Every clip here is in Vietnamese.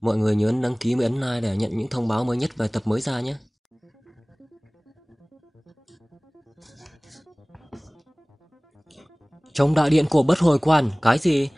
Mọi người nhớ đăng ký và ấn like để nhận những thông báo mới nhất về tập mới ra nhé. Trong đại điện của bất hồi quan, cái gì?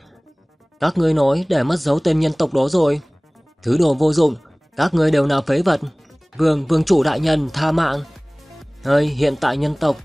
Các ngươi nói để mất dấu tên nhân tộc đó rồi. Thứ đồ vô dụng, các ngươi đều là phế vật. Vương, vương chủ đại nhân, tha mạng. Hơi, hiện tại nhân tộc.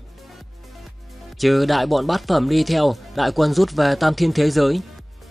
Trừ đại bọn bát phẩm đi theo, đại quân rút về tam thiên thế giới.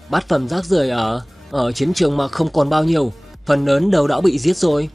Bát phẩm rác rưởi ở, ở chiến trường mà không còn bao nhiêu, phần lớn đều đã bị giết rồi.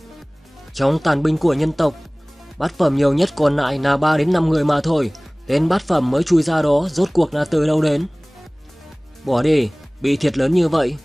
Trong tàn binh của nhân tộc, bát phẩm nhiều nhất còn lại là 3 đến 5 người mà thôi. Tên bát phẩm mới chui ra đó rốt cuộc là từ đâu đến. Bỏ đi, bị thiệt lớn như vậy,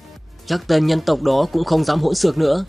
chắc tên nhân tộc đó cũng không dám hỗn xược nữa.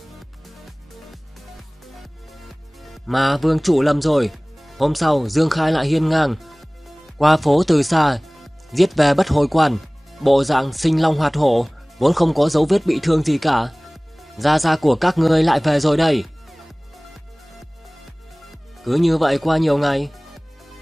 Mà vương chủ lầm rồi, hôm sau Dương Khai lại hiên ngang. Qua phố từ xa, giết về bất hồi quan, bộ dạng sinh long hoạt hổ, vốn không có dấu vết bị thương gì cả. Gia gia của các ngươi lại về rồi đây. Cứ như vậy qua nhiều ngày,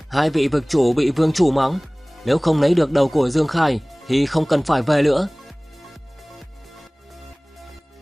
hai vị vực chủ bị vương chủ mắng, nếu không lấy được đầu của Dương Khai thì không cần phải về nữa.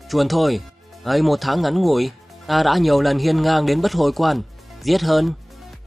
Chuồn thôi, ấy một tháng ngắn ngủi, ta đã nhiều lần hiên ngang đến bất hồi quan, giết hơn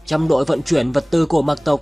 trăm đội vận chuyển vật tư của mặc tộc.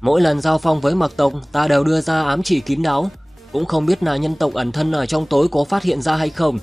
Mỗi lần giao phong với mặc tộc, ta đều đưa ra ám chỉ kín đáo, cũng không biết là nhân tộc ẩn thân ở trong tối có phát hiện ra hay không.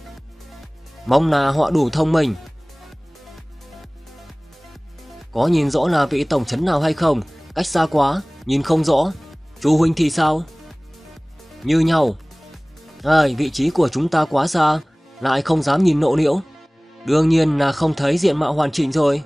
Mong là họ đủ thông minh. Có nhìn rõ là vị tổng chấn nào hay không? Cách xa quá, nhìn không rõ. Chú huynh thì sao? Như nhau. Ai, vị trí của chúng ta quá xa, lại không dám nhìn nộ liễu. Đương nhiên là không thấy diện mạo hoàn chỉnh rồi.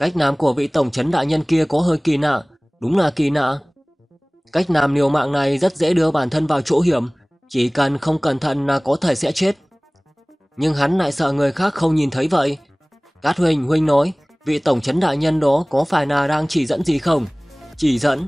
Cách làm của vị tổng chấn đại nhân kia có hơi kỳ lạ, đúng là kỳ lạ. Cách làm liều mạng này rất dễ đưa bản thân vào chỗ hiểm, chỉ cần không cẩn thận là có thể sẽ chết. Nhưng hắn lại sợ người khác không nhìn thấy vậy. Cát Huynh, Huynh nói, vị tổng chấn đại nhân đó có phải là đang chỉ dẫn gì không? Chỉ dẫn.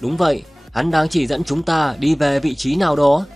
Đúng vậy, hắn đang chỉ dẫn chúng ta đi về vị trí nào đó.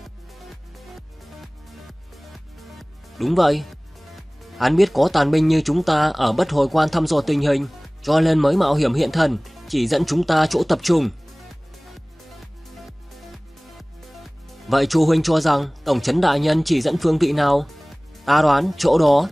Đúng vậy. Hắn biết có tàn binh như chúng ta ở bất hồi quan thăm dò tình hình, cho nên mới mạo hiểm hiện thân, chỉ dẫn chúng ta chỗ tập trung. Vậy chu huynh cho rằng tổng chấn đại nhân chỉ dẫn phương vị nào? Ta đoán chỗ đó.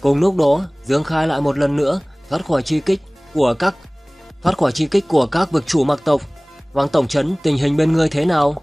Cùng lúc đó, Dương Khai lại một lần nữa thoát khỏi chi kích của các thoát khỏi chi kích của các vực chủ mặc tộc. Hoàng tổng chấn tình hình bên ngươi thế nào?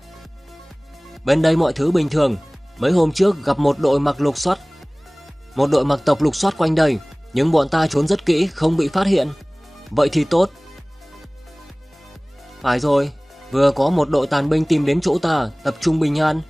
Bên đây mọi thứ bình thường, mấy hôm trước gặp một đội mặc lục soát. Một đội mặc tộc lục soát quanh đây, nhưng bọn ta trốn rất kỹ, không bị phát hiện. Vậy thì tốt. Phải rồi, vừa có một đội tàn binh tìm đến chỗ ta, tập trung bình an.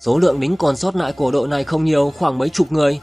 Số lượng lính còn sót lại của đội này không nhiều, khoảng mấy chục người.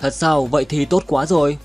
Thật sao, vậy thì tốt quá rồi.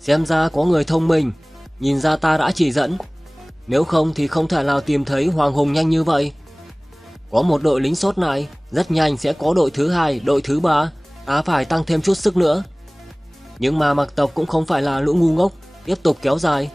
Xem ra có người thông minh, nhìn ra ta đã chỉ dẫn. Nếu không thì không thể nào tìm thấy Hoàng Hùng nhanh như vậy. Có một đội lính sót lại, rất nhanh sẽ có đội thứ hai, đội thứ ba. Ta phải tăng thêm chút sức nữa. Nhưng mà mặc tộc cũng không phải là lũ ngu ngốc, tiếp tục kéo dài.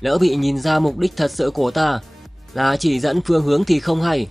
Lỡ bị nhìn ra mục đích thật sự của ta là chỉ dẫn phương hướng thì không hay.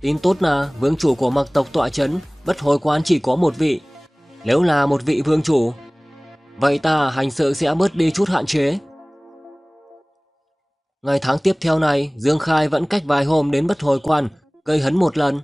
Tin tốt là vương chủ của mặc tộc tọa chấn, bất hồi quan chỉ có một vị. Nếu là một vị vương chủ, vậy ta hành sự sẽ bớt đi chút hạn chế. Ngày tháng tiếp theo này, Dương Khai vẫn cách vài hôm đến bất hồi quan, gây hấn một lần.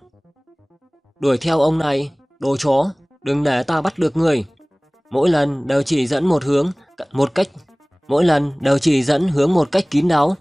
Đuổi theo ông này, đồ chó, đừng để ta bắt được người. Mỗi lần đều chỉ dẫn một hướng, một cách mỗi lần đều chỉ dẫn hướng một cách kín đáo.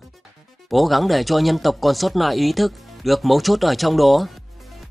Cố gắng để cho nhân tộc còn sót lại ý thức được mấu chốt ở trong đó.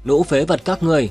Lũ phế vật các người,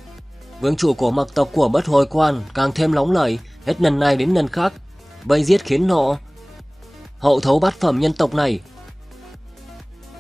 vương chủ của mặc tộc của bất hồi quan càng thêm nóng lẩy hết lần này đến lần khác, vây giết khiến nọ. Hậu thấu bát phẩm nhân tộc này.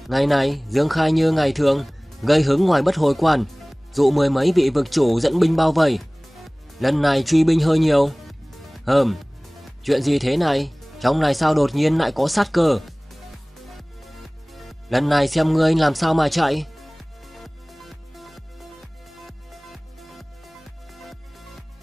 Ngày này, Dương Khai như ngày thường, gây hứng ngoài bất hồi quan, dụ mười mấy vị vực chủ dẫn binh bao vây. Lần này truy binh hơi nhiều. Hờm, chuyện gì thế này? Trong này sao đột nhiên lại có sát cơ Lần này xem ngươi làm sao mà chạy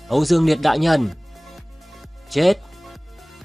Âu Dương Liệt đại nhân Chết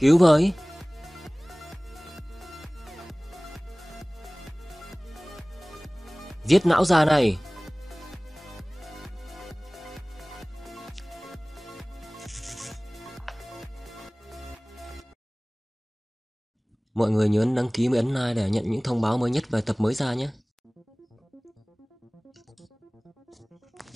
Cứu với Giết não già này Mọi người nhớ đăng ký và ấn like để nhận những thông báo mới nhất về tập mới ra nhé.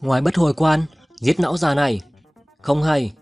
Ngoài bất hồi quan, giết não già này. Không hay,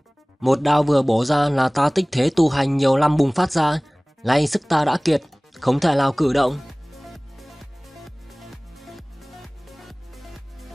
một đao vừa bổ ra là ta tích thế tu hành nhiều năm bùng phát ra, nay sức ta đã kiệt, không thể nào cử động.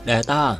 Để ta.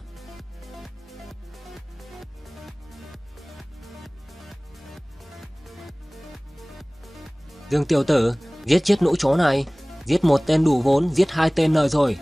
Dương tiểu tử, giết chết lũ chó này, giết một tên đủ vốn, giết hai tên lời rồi.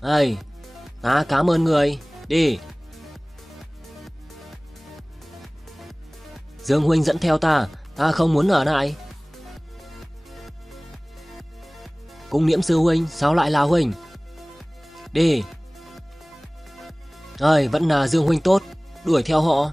Ây, ta cảm ơn người, đi. Dương Huynh dẫn theo ta, ta không muốn ở lại. Cung niệm sư Huynh, sao lại là Huynh? Đi. Ơi, vẫn là Dương Huynh tốt, đuổi theo họ.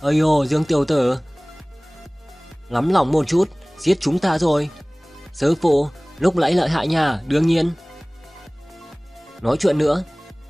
Ây ô, Dương Tiểu Tử. Lắm lòng một chút, giết chúng ta rồi. Sư phụ, lúc nãy lợi hại nhà, đương nhiên. Nói chuyện nữa,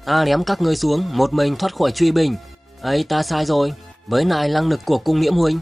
ta ném các ngươi xuống, một mình thoát khỏi truy bình, ấy ta sai rồi, với lại năng lực của cung nghiễm huynh.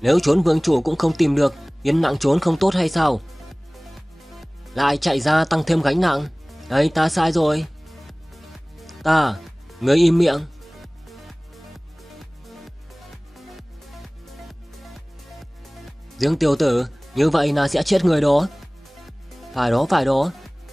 Nếu trốn vương chủ cũng không tìm được, yên nặng trốn không tốt hay sao? Lại chạy ra tăng thêm gánh nặng, đấy ta sai rồi. Ta, người im miệng. Dương tiểu tử, như vậy là sẽ chết người đó. Phải đó, phải đó.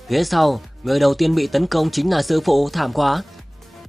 Phía sau, người đầu tiên bị tấn công chính là sư phụ, thảm quá.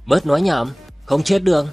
Bớt nói nhảm, không chết được.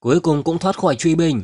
Cuối cùng cũng thoát khỏi truy bình.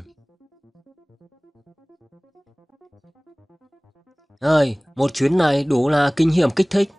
Ơi, một chuyến này đủ là kinh hiểm kích thích.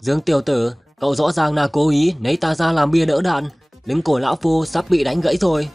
Dương tiểu tử, cậu rõ ràng là cố ý lấy ta ra làm bia đỡ đạn. Lính cổ lão phu sắp bị đánh gãy rồi.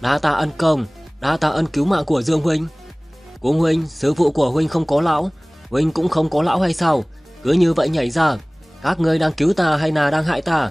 Đa ta ân công, đa ta ân cứu mạng của Dương Huynh. Cũng Huynh, sư phụ của Huynh không có lão, Huynh cũng không có lão hay sao? Cứ như vậy nhảy ra, các ngươi đang cứu ta hay là đang hại ta?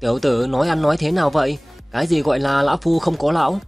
Tiểu tử nói ăn nói thế nào vậy? Cái gì gọi là lão phu không có lão?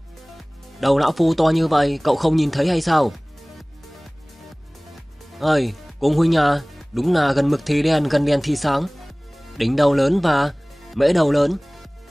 Đầu lão phu to như vậy, cậu không nhìn thấy hay sao? Ơi, cùng huynh à, đúng là gần mực thì đen, gần đèn thì sáng. Đỉnh đầu lớn và mễ đầu lớn,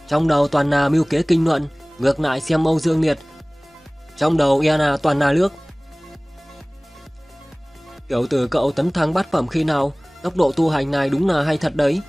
trong đầu toàn là mưu kế kinh luận, ngược lại xem Âu Dương Liệt. Trong đầu e là toàn là nước. Tiểu tử cậu tấn thăng bát phẩm khi nào, tốc độ tu hành này đúng là hay thật đấy.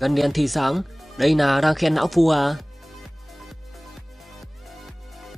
Gần đèn thì sáng, đây là đang khen não phu à.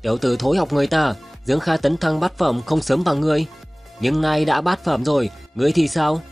Tiểu tử thối học người ta, dưỡng khai tấn thăng bát phẩm không sớm bằng ngươi. Nhưng nay đã bát phẩm rồi, ngươi thì sao?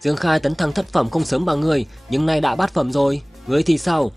Dương Khai tấn thăng thất phẩm không sớm bằng ngươi, nhưng nay đã bát phẩm rồi, ngươi thì sao?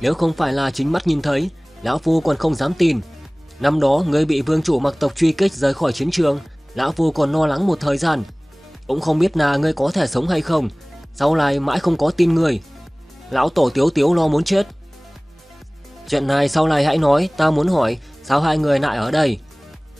Nếu không phải là chính mắt nhìn thấy, lão phu còn không dám tin. Năm đó ngươi bị vương chủ mặc tộc truy kích rời khỏi chiến trường, lão phu còn lo lắng một thời gian. Cũng không biết là ngươi có thể sống hay không, sau này mãi không có tin ngươi. Lão tổ tiếu tiếu lo muốn chết. Chuyện này sau này hãy nói, ta muốn hỏi, sao hai người lại ở đây?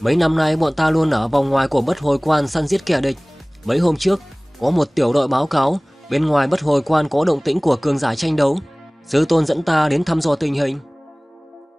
Mấy năm nay bọn ta luôn ở vòng ngoài của bất hồi quan săn giết kẻ địch. Mấy hôm trước, có một tiểu đội báo cáo, bên ngoài bất hồi quan có động tĩnh của cường giả tranh đấu. Sư tôn dẫn ta đến thăm dò tình hình.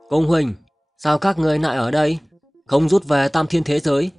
Công huynh, sao các người lại ở đây? Không rút về tam thiên thế giới.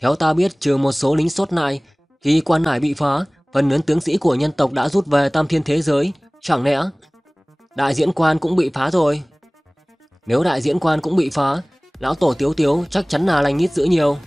Theo ta biết trừ một số lính sốt lại, khi quan hải bị phá, phần lớn tướng sĩ của nhân tộc đã rút về tam thiên thế giới. Chẳng lẽ đại diễn quan cũng bị phá rồi? Nếu đại diễn quan cũng bị phá, lão tổ tiếu tiếu chắc chắn là lành ít dữ nhiều.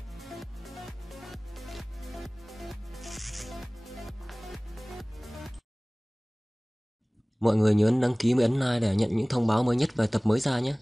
Mọi người nhớ đăng ký và ấn like để nhận những thông báo mới nhất về tập mới ra nhé.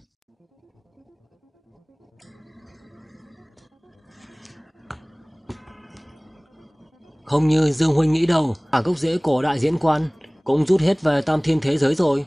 Không như Dương Huynh nghĩ đâu, cả gốc rễ cổ đại diễn quan cũng rút hết về tam thiên thế giới rồi.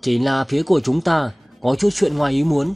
Chỉ là phía của chúng ta có chút chuyện ngoài ý muốn.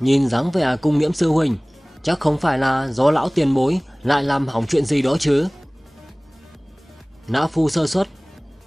Nhìn dáng vẻ cung nghiễm sư huynh, chắc không phải là do lão tiền bối lại làm hỏng chuyện gì đó chứ. Nã phu sơ suất,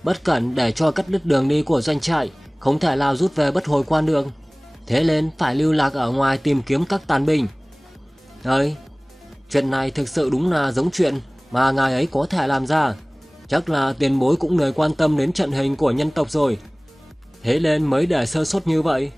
bất cẩn để cho cắt đứt đường đi của doanh trại, không thể nào rút về bất hồi quan đường. Thế nên phải lưu lạc ở ngoài tìm kiếm các tàn binh. Ơi, chuyện này thực sự đúng là giống chuyện mà ngài ấy có thể làm ra. Chắc là tiền bối cũng lời quan tâm đến trận hình của nhân tộc rồi. Thế nên mới để sơ suất như vậy.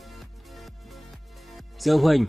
Dương Huỳnh,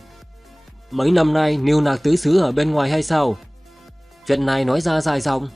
mấy năm nay niêu nạc tứ xứ ở bên ngoài hay sao? Chuyện này nói ra dài dòng,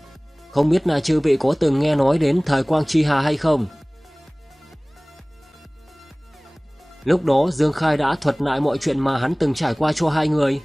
không biết là chư vị có từng nghe nói đến thời Quang Chi Hà hay không? Lúc đó Dương Khai đã thuật lại mọi chuyện mà hắn từng trải qua cho hai người.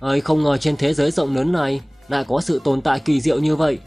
Ơi không ngờ trên thế giới rộng lớn này lại có sự tồn tại kỳ diệu như vậy.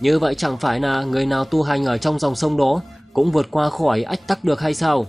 Như vậy chẳng phải là người nào tu hành ở trong dòng sông đó cũng vượt qua khỏi ách tắc được hay sao?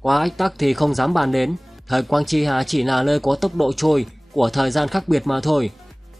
Qua ách tắc thì không dám bàn đến, thời Quang Chi Hà chỉ là nơi có tốc độ trôi của thời gian khác biệt mà thôi.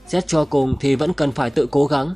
Xét cho cùng thì vẫn cần phải tự cố gắng.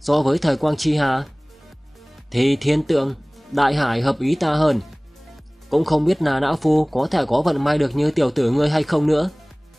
So với thời Quang Chi Hà, thì thiên tượng, đại hải hợp ý ta hơn. Cũng không biết là não phu có thể có vận may được như tiểu tử ngươi hay không nữa.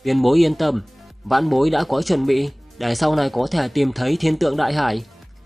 Tiền bối yên tâm, vãn bối đã có chuẩn bị để sau này có thể tìm thấy thiên tượng đại hải.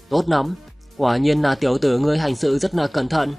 Tốt lắm, quả nhiên là tiểu tử ngươi hành sự rất là cẩn thận.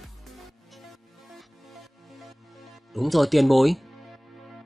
Đúng rồi tiền bối.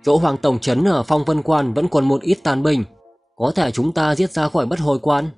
Chỗ Hoàng Tổng Trấn ở Phong Vân Quan vẫn còn một ít tàn binh. Có thể chúng ta giết ra khỏi bất hồi quan.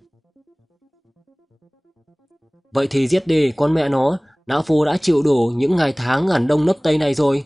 Vậy thì giết đi, con mẹ nó, Lão Phu đã chịu đủ những ngày tháng ẩn đông nấp tây này rồi.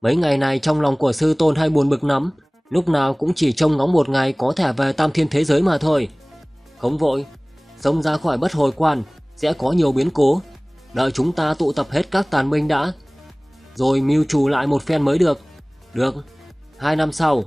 Mấy ngày này trong lòng của sư tôn hay buồn bực lắm, lúc nào cũng chỉ trông ngóng một ngày có thể về tam thiên thế giới mà thôi. Không vội, sống ra khỏi bất hồi quan sẽ có nhiều biến cố. Đợi chúng ta tụ tập hết các tàn binh đã, rồi mưu trù lại một phen mới được. Được, hai năm sau,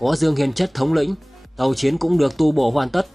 có Dương Hiền chất thống lĩnh, tàu chiến cũng được tu bổ hoàn tất.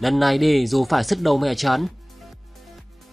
Lần này đi dù phải sức đầu mẹ chán,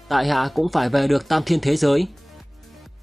tại hạ cũng phải về được tam thiên thế giới.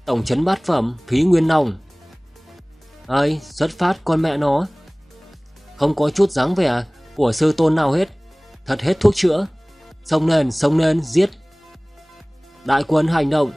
Tổng chấn bát phẩm, phí nguyên nòng ai xuất phát con mẹ nó. Không có chút dáng vẻ của sư tôn nào hết. Thật hết thuốc chữa. Sông lên, sông lên, giết. Đại quân hành động.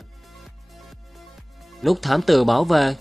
Lúc thám tử báo về,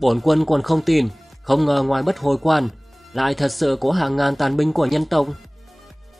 bổn quân còn không tin, không ngờ ngoài bất hồi quan, lại thật sự có hàng ngàn tàn binh của nhân tộc.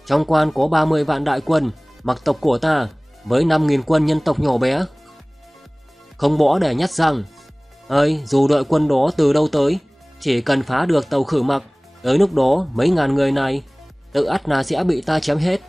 Trong quan có 30 vạn đại quân, mặc tộc của ta, với 5.000 quân nhân tộc nhỏ bé. Không bỏ để nhát răng. Ơi, dù đội quân đó từ đâu tới, chỉ cần phá được tàu khử mặc, tới lúc đó mấy ngàn người này, tự ắt là sẽ bị ta chém hết.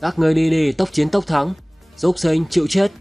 Các ngươi đi đi tốc chiến tốc thắng, giúp sinh chịu chết.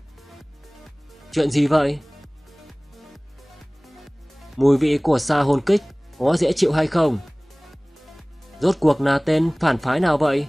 Chuyện gì vậy? Mùi vị của xa hồn kích có dễ chịu hay không? Rốt cuộc là tên phản phái nào vậy?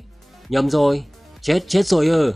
Nhầm rồi, chết chết rồi ư.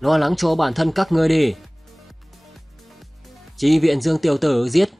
Lo lắng cho bản thân các ngươi đi. Chi viện Dương Tiểu Tử giết.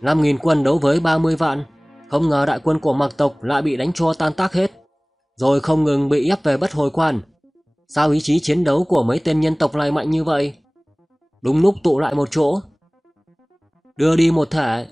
5.000 quân đấu với 30 vạn. Không ngờ đại quân của mặc tộc lại bị đánh cho tan tác hết. Rồi không ngừng bị ép về bất hồi quan. Sao ý chí chiến đấu của mấy tên nhân tộc lại mạnh như vậy? Đúng lúc tụ lại một chỗ. Đưa đi một thể.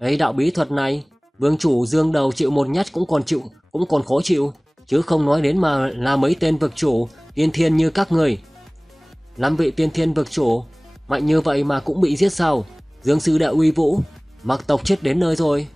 Ấy đạo bí thuật này Vương chủ dương đầu chịu một nhát cũng còn chịu cũng còn khó chịu, chứ không nói đến mà là mấy tên vực chủ tiên thiên như các người. Lắm vị tiên thiên vực chủ, mạnh như vậy mà cũng bị giết sao? Dương sư đệ uy vũ, mặc tộc chết đến nơi rồi.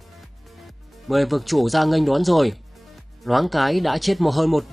Mười vực chủ ra nghênh đón rồi. Loáng cái đã chết một hơn một,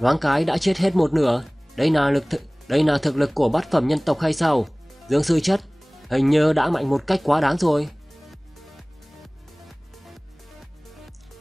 loáng cái đã chết hết một nửa. Đây là lực th đây là thực lực của bát phẩm nhân tộc hay sao? Dương sư chất, hình như đã mạnh một cách quá đáng rồi.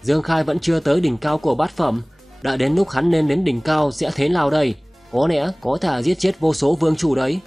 Dương Khai vẫn chưa tới đỉnh cao của bát phẩm, đã đến lúc hắn lên đến đỉnh cao sẽ thế nào đây? Có lẽ có thể giết chết vô số vương chủ đấy.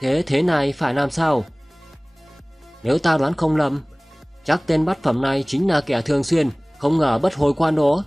Thế thế này phải làm sao? Nếu ta đoán không lầm, chắc tên bắt phẩm này chính là kẻ thường xuyên, không ngờ bất hồi quan đó.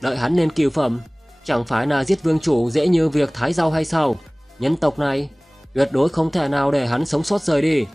Đợi hắn lên kiều phẩm, chẳng phải là giết vương chủ dễ như việc thái rau hay sao? Nhân tộc này, tuyệt đối không thể nào để hắn sống sót rời đi.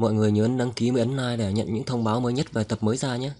Mọi người nhớ đăng ký và ấn like để nhận những thông báo mới nhất về tập mới ra nhé.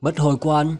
Bất hồi quan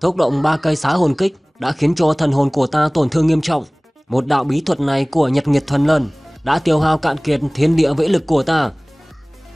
Thúc động ba cây xá hồn kích đã khiến cho thần hồn của ta tổn thương nghiêm trọng. Một đạo bí thuật này của Nhật Nghiệt Thần Lân đã tiêu hao cạn kiệt thiên địa vĩ lực của ta.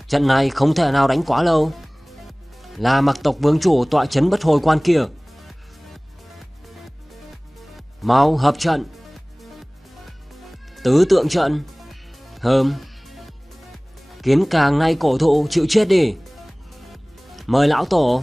Trận này không thể nào đánh quá lâu. Là mặc tộc vương chủ tọa chấn bất hồi quan kia Mau hợp trận Tứ tượng trận Hơm Kiến càng ngay cổ thụ chịu chết đi Mời lão tổ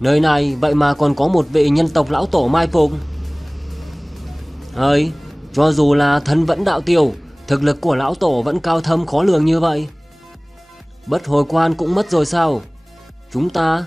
Nơi này vậy mà còn có một vị nhân tộc lão tổ mai phục Ơi, cho dù là thân vẫn đạo tiêu, thực lực của lão tổ vẫn cao thâm khó lường như vậy. Bất hồi quan cũng mất rồi sao? Chúng ta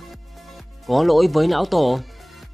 có lỗi với lão tổ.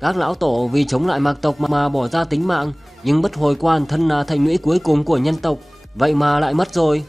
Các lão tổ vì chống lại mạc tộc mà bỏ ra tính mạng, nhưng bất hồi quan thân là thành nữ cuối cùng của nhân tộc, vậy mà lại mất rồi.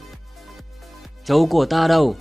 Châu của ta đâu?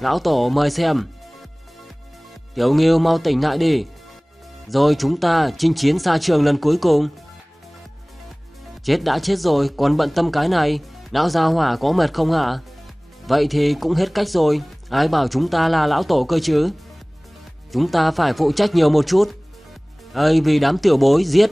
Lão tổ mời xem. Tiểu Nghiêu mau tỉnh lại đi. Rồi chúng ta chinh chiến xa trường lần cuối cùng. Chết đã chết rồi, còn bận tâm cái này, lão gia hỏa có mệt không hả? Vậy thì cũng hết cách rồi, ai bảo chúng ta là lão tổ cơ chứ? Chúng ta phải phụ trách nhiều một chút. Ơi vì đám tiểu bối giết.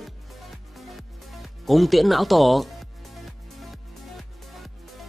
Cung tiễn não tổ.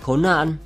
Khốn nạn.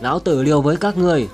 Lão tử liều với các người.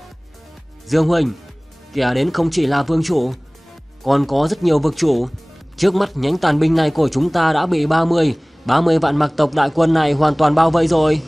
Dương Huỳnh, kẻ đến không chỉ là vương chủ, còn có rất nhiều vực chủ. Trước mắt nhánh tàn binh này của chúng ta đã bị 30, 30 vạn mặc tộc đại quân này hoàn toàn bao vây rồi.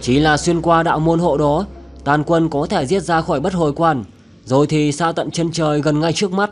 Chỉ là xuyên qua đạo môn hộ đó, tàn quân có thể giết ra khỏi bất hồi quan, rồi thì xa tận chân trời gần ngay trước mắt.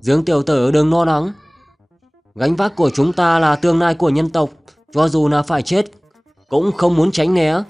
Dương tiểu tử đừng lo lắng. Gánh vác của chúng ta là tương lai của nhân tộc, cho dù là phải chết, cũng không muốn tránh né.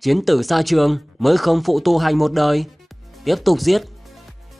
Chiến tử xa trường mới không phụ tu hành một đời. Tiếp tục giết.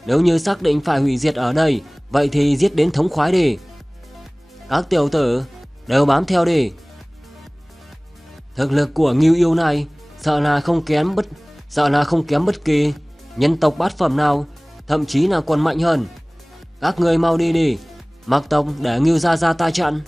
Nếu như xác định phải hủy diệt ở đây, vậy thì giết đến thống khoái đi. Các tiểu tử đều bám theo đi. Thực lực của Ngưu Yêu này sợ là không kém bất sợ là không kém bất kỳ nhân tộc bát phẩm nào, thậm chí là còn mạnh hơn. Các người mau đi đi, mặc tông để Ngưu gia ra ta chặn.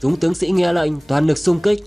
Chúng tướng sĩ nghe lệnh toàn lực xung kích.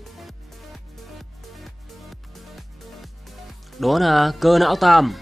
Đó là cơ não tam.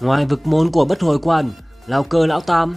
Ngoài vực môn của bất hồi quan, lao cơ lão tam.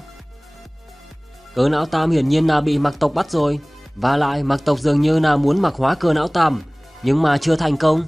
Cơ não tam hiển nhiên là bị mặc tộc bắt rồi. Và lại mặc tộc dường như là muốn mặc hóa cơ não tam, nhưng mà chưa thành công.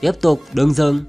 Tiếp tục đừng dừng.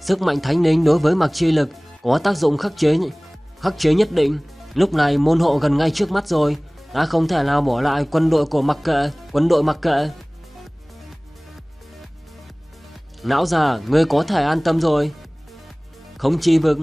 Sức mạnh thánh linh đối với mặc chi lực có tác dụng khắc chế khắc chế nhất định. Lúc này môn hộ gần ngay trước mắt rồi, đã không thể nào bỏ lại quân đội của mặc kệ, quân đội mặc kệ. Não già, ngươi có thể an tâm rồi. Không chi vực.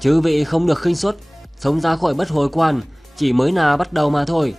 Chư vị không được khinh suất, sống ra khỏi bất hồi quan, chỉ mới là bắt đầu mà thôi.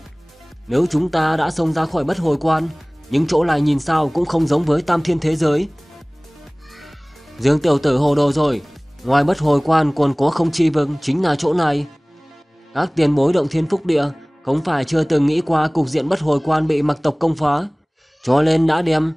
Nếu chúng ta đã xông ra khỏi bất hồi quan, những chỗ này nhìn sao cũng không giống với tam thiên thế giới. Dương tiểu tử hồ đồ rồi, ngoài bất hồi quan còn có không chi vực chính là chỗ này. Các tiền bối động thiên phúc địa không phải chưa từng nghĩ qua cục diện bất hồi quan bị mặc tộc công phá, cho nên đã đem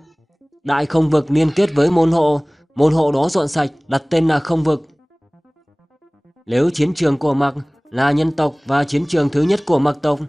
đại không vực liên kết với môn hộ, môn hộ đó dọn sạch đặt tên là không vực. Nếu chiến trường của mặc là nhân tộc và chiến trường thứ nhất của mạc tộc,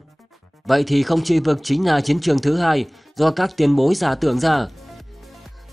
vậy thì không chi vực chính là chiến trường thứ hai do các tiền bối giả tưởng ra.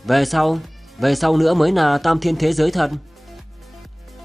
Về sau, về sau nữa mới là tam thiên thế giới thật.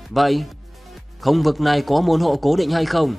Vậy, không vực này có môn hộ cố định hay không?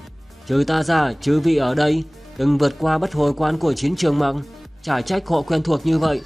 Trừ ta ra, trừ vị ở đây, từng vượt qua bất hồi quan của chiến trường mạng, trả trách họ quen thuộc như vậy.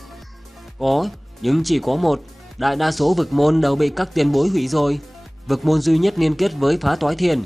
Có, nhưng chỉ có một, đại đa số vực môn đều bị các tiền bối hủy rồi. Vực môn duy nhất liên kết với phá toái thiền.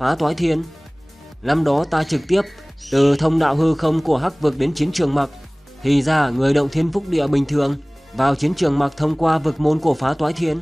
Phá toái thiên. Năm đó ta trực tiếp từ thông đạo hư không của hắc vực đến chiến trường mặc. Thì ra người động thiên phúc địa bình thường vào chiến trường mặc thông qua vực môn của phá toái thiên.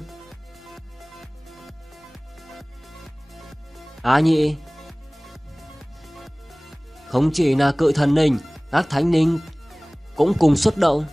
Á nhị Không chỉ là cự thần ninh Các thánh ninh Cũng cùng xuất động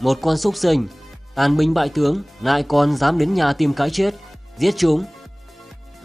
Một con súc sinh, Tàn binh bại tướng, Lại còn dám đến nhà tìm cái chết, Giết chúng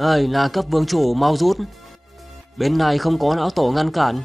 Ơi, là cấp vương chủ mau rút. Bên này không có não tổ ngăn cản.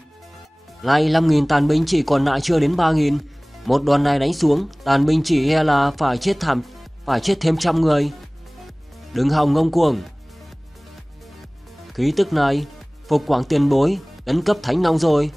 Nay 5.000 tàn binh chỉ còn lại chưa đến 3.000 Một đoàn này đánh xuống, Tàn binh chỉ e là phải chết thảm, Phải chết thêm trăm người. Đừng hòng ngông cuồng. Khí tức này, Phục quảng tiền bối, Tấn cấp thánh long rồi.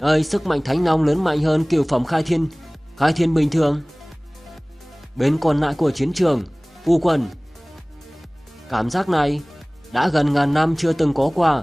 Ơi, sức mạnh thánh long lớn mạnh hơn kiểu phẩm khai thiên Khai thiên bình thường. Bên còn lại của chiến trường Phu quần Cảm giác này đã gần ngàn năm chưa từng có qua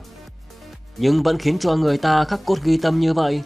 Nhưng vẫn khiến cho người ta khắc cốt ghi tâm như vậy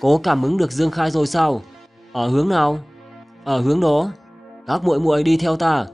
Cố cảm ứng được Dương Khai rồi sao Ở hướng nào Ở hướng đó Các muội muội đi theo ta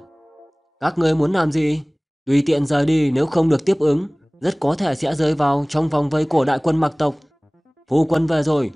Các người muốn làm gì Tùy tiện rời đi, nếu không được tiếp ứng, rất có thể sẽ rơi vào trong vòng vây của đại quân mặc tộc. Phu quân về rồi.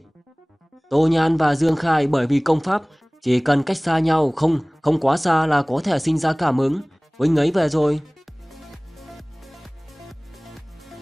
Tô Nhan và Dương Khai bởi vì công pháp, chỉ cần cách xa nhau, không không quá xa là có thể sinh ra cảm ứng. Huynh ấy về rồi.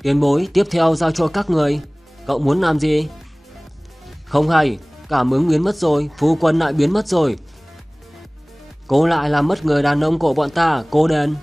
Tiền bối tiếp theo giao cho các người. Cậu muốn làm gì? Không hay, cảm ứng biến mất rồi, phu quân lại biến mất rồi. Cô lại làm mất người đàn ông của bọn ta, cô đền.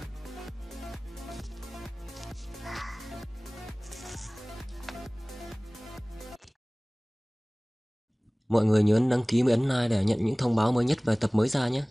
Mọi người nhớ đăng ký và ấn like để nhận những thông báo mới nhất về tập mới ra nhé.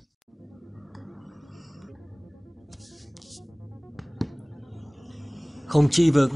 Không chi vực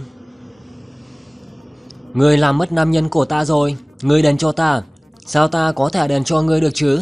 Người làm mất nam nhân của ta rồi. Người đền cho ta. Sao ta có thể đền cho ngươi được chứ?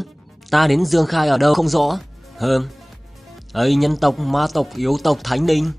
Ta đến Dương Khai ở đâu không rõ. Hừm Ây nhân tộc ma tộc yếu tộc thánh đinh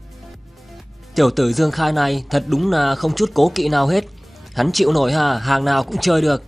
Tiểu tử Dương Khai này thật đúng là không chút cố kỵ nào hết. Hắn chịu nổi hả, Hàng nào cũng chơi được.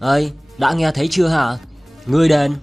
Ây, đã nghe thấy chưa hả? Ngươi đền.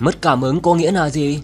Mất cảm ứng có nghĩa là gì?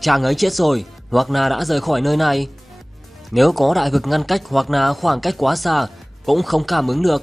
Chàng ấy chết rồi Hoặc là đã rời khỏi nơi này. Nếu có đại vực ngăn cách hoặc là khoảng cách quá xa, Cũng không cảm ứng được.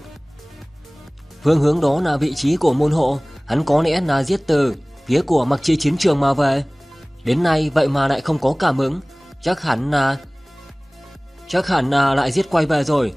Phương hướng đó là vị trí của môn hộ. Hắn có lẽ là giết từ Phía của mặc chi chiến trường mà về. Đến nay, vậy mà lại không có cảm ứng. Chắc hẳn là, Chắc hẳn là lại giết quay về rồi.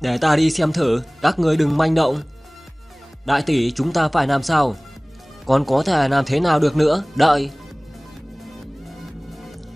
Để ta đi xem thử. Các người đừng manh động. Đại tỷ, chúng ta phải làm sao? Còn có thể làm thế nào được nữa? Đợi.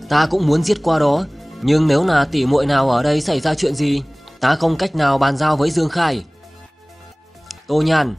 Ta cũng muốn giết qua đó. Nhưng nếu là tỷ muội nào ở đây xảy ra chuyện gì, Ta không cách nào bàn giao với Dương Khai. Tô nhàn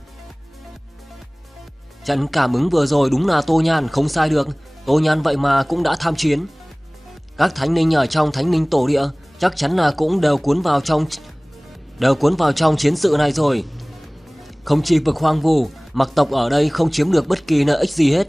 Trận cảm ứng vừa rồi đúng là Tô nhàn không sai được. Tô nhàn vậy mà cũng đã tham chiến. Các thánh linh ở trong thánh linh tổ địa Chắc chắn là cũng đều cuốn vào trong Đều cuốn vào trong chiến sự này rồi. Không chỉ vực hoang vu, Mặc tộc ở đây không chiếm được bất kỳ lợi ích gì hết.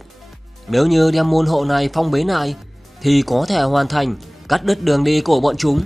Nếu như đem môn hộ này phong bế lại, Thì có thể hoàn thành. Cắt đứt đường đi của bọn chúng.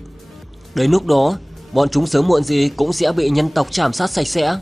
Đến lúc đó, Bọn chúng sớm muộn gì cũng sẽ bị nhân tộc chảm sát sạch sẽ.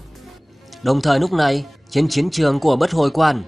Đồng thời lúc này, trên chiến trường của bất hồi quan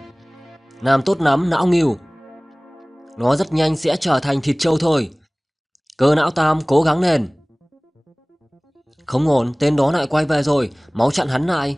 Làm tốt lắm não nghiêu Nó rất nhanh sẽ trở thành thịt trâu thôi. Cơ não tam cố gắng lên. Không ổn, tên đó lại quay về rồi, Máu chặn hắn lại.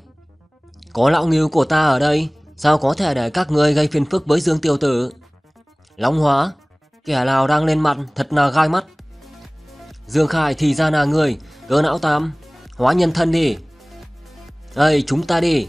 Có lão nghiêu của ta ở đây, Sao có thể để các ngươi gây phiền phức với Dương Tiêu Tử? Long hóa Kẻ nào đang lên mặt thật là gai mắt. Dương Khai thì ra là người Cơ não tám, Hóa nhân thân đi. Ây chúng ta đi.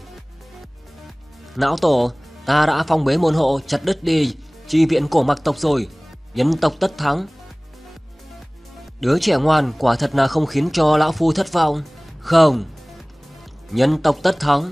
Não tổ Ta đã phong bế môn hộ chặt đứt đi Chi viện của mặc tộc rồi. Nhân tộc tất thắng. Đứa trẻ ngoan quả thật là không khiến cho lão phu thất vọng. Không. Nhân tộc tất thắng.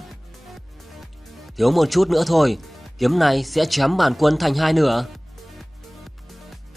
Thiếu một chút nữa thôi Kiếm này sẽ chém bản quân thành hai nửa.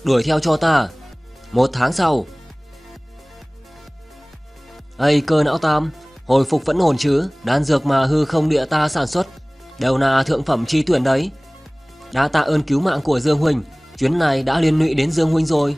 Đuổi theo cho ta. Một tháng sau. Ây cơ não tam, Hồi phục vẫn hồn chứ? Đan dược mà hư không địa ta sản xuất. Đều là thượng phẩm chi tuyển đấy. Đã tạ ơn cứu mạng của Dương Huynh Chuyến này đã liên lụy đến Dương Huynh rồi.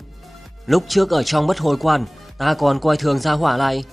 Lúc trước ở trong bất hồi quan, Ta còn coi thường gia hỏa này.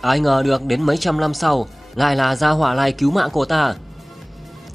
Ai ngờ được đến mấy trăm năm sau, Lại là gia hỏa này cứu mạng của ta.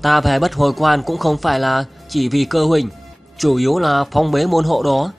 Ta về bất hồi quan cũng không phải là Chỉ vì cơ huynh Chủ yếu là phong bế môn hộ đó.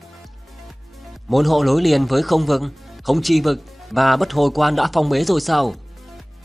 Môn hộ nối liền với không vực, Không chi vực Và bất hồi quan đã phong bế rồi sao?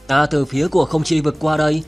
Ta từ phía của không chi vực qua đây,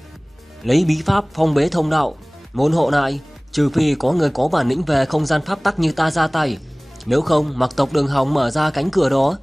Lấy bí pháp phong bế thông đạo. Môn hộ này, Trừ phi có người có bản lĩnh về không gian pháp tắc như ta ra tay. Nếu không, mặc tộc đường hòng mở ra cánh cửa đó.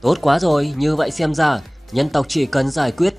Tốt quá rồi, Như vậy xem ra, Nhân tộc chỉ cần giải quyết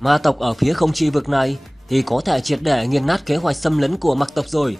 Ma tộc ở phía không chi vực này thì có thể triệt để nghiền nát kế hoạch xâm lấn của mặc tộc rồi.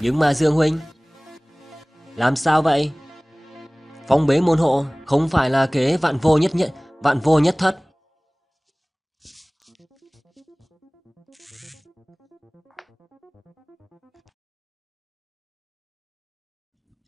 Nhưng mà Dương Huynh, Làm sao vậy? Phong bế môn hộ Không phải là kế vạn vô nhất nhất, Vạn vô nhất thất.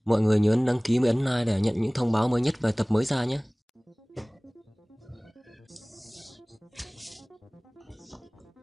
Mọi người nhớ đăng ký và ấn like để nhận những thông báo mới nhất về tập mới ra nhé.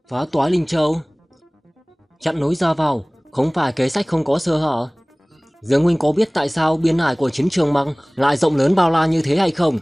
Phá toái Linh Châu Chặn lối ra vào, không phải kế sách không có sơ hở. Dương Huynh có biết tại sao biên hải của chiến trường măng lại rộng lớn bao la như thế hay không?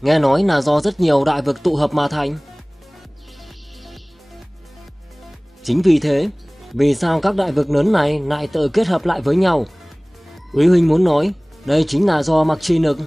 Nghe nói là do rất nhiều đại vực tụ hợp mà thành. Chính vì thế, vì sao các đại vực lớn này lại tự kết hợp lại với nhau Quý huynh muốn nói, đây chính là do mặc chi lực.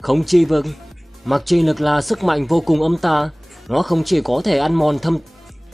Không chi vực, Mặc chi lực là sức mạnh vô cùng âm ta, nó không chỉ có thể ăn mòn thâm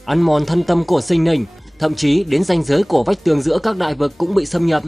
ăn mòn thân tâm của sinh linh, thậm chí đến ranh giới của vách tường giữa các đại vực cũng bị xâm nhập.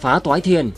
Phá toái thiền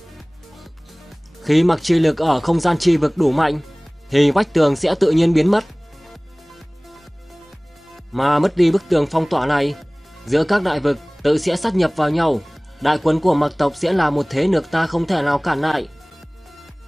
Khi mặc chi lực ở không gian chi vực đủ mạnh, thì vách tường sẽ tự nhiên biến mất. Mà mất đi bức tường phong tỏa này, giữa các đại vực tự sẽ sát nhập vào nhau, đại quân của mặc tộc sẽ là một thế nước ta không thể nào cản lại.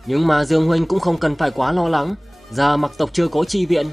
Nhưng mà Dương Huynh cũng không cần phải quá lo lắng, giờ mặc tộc chưa có chi viện,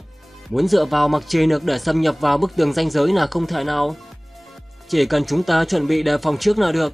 muốn dựa vào mặc trời nước để xâm nhập vào bức tường ranh giới là không thể nào. Chỉ cần chúng ta chuẩn bị đề phòng trước là được.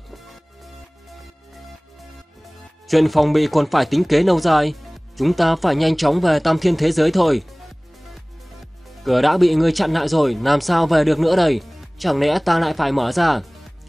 Chuyện phòng bị còn phải tính kế lâu dài, chúng ta phải nhanh chóng về tam thiên thế giới thôi. Cửa đã bị ngươi chặn lại rồi, làm sao về được nữa đây? Chẳng lẽ ta lại phải mở ra?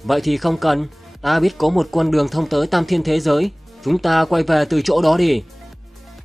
Vậy thì không cần, ta biết có một con đường thông tới tam thiên thế giới, chúng ta quay về từ chỗ đó đi.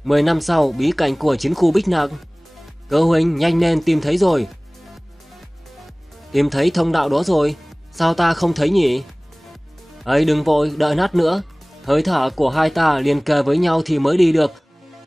10 năm sau, bí cảnh của chiến khu Bích Nạc. Cơ huynh nhanh lên tìm thấy rồi. Tìm thấy thông đạo đó rồi, sao ta không thấy nhỉ? ấy đừng vội, đợi nát nữa. Hơi thở của hai ta liền kề với nhau thì mới đi được.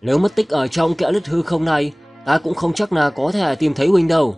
Nếu mất tích ở trong kẽ lứt hư không này, ta cũng không chắc là có thể tìm thấy huynh đâu.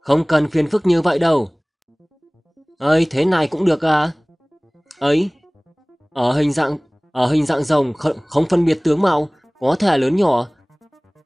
Không cần phiền phức như vậy đâu. Ấy thế này cũng được à? Ấy, ở hình dạng ở hình dạng rồng không phân biệt tướng mạo, có thể lớn nhỏ.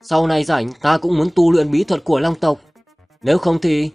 Sau này rảnh ta cũng muốn tu luyện bí thuật của long tộc. Nếu không thì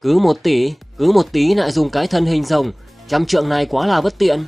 cứ một tỷ, cứ một tí lại dùng cái thân hình rồng, trăm trượng này quá là bất tiện.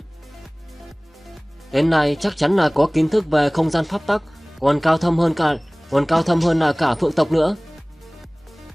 Tên này chắc chắn là có kiến thức về không gian pháp tắc, còn cao thâm hơn cả, còn cao thâm hơn là cả phượng tộc nữa.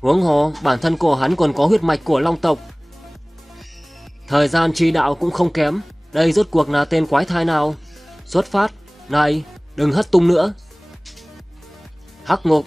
Huống hồ, bản thân của hắn còn có huyết mạch của long tộc. Thời gian chi đạo cũng không kém, đây rốt cuộc là tên quái thai nào? Xuất phát, này, đừng hất tung nữa. Hắc ngục,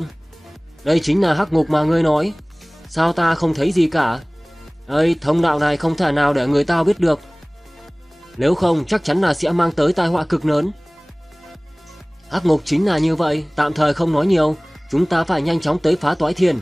đây chính là hắc ngục mà ngươi nói. Sao ta không thấy gì cả? Ây, thông đạo này không thể nào để người ta biết được. Nếu không chắc chắn là sẽ mang tới tai họa cực lớn. Hắc ngục chính là như vậy, tạm thời không nói nhiều, chúng ta phải nhanh chóng tới phá toái thiền.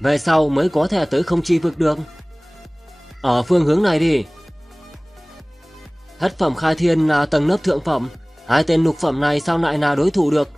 Về sau mới có thể tới không chi vực được. Ở phương hướng này đi. Thất phẩm khai thiên là tầng lớp thượng phẩm, hai tên lục phẩm này sao lại là đối thủ được.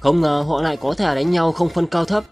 Không ngờ họ lại có thể đánh nhau không phân cao thấp.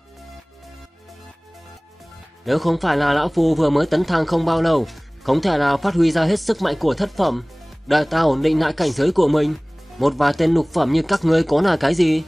Nếu không phải là lão phu vừa mới tấn thăng không bao lâu, không thể nào phát huy ra hết sức mạnh của thất phẩm. Đợi ta ổn định lại cảnh giới của mình, một vài tên lục phẩm như các ngươi có là cái gì?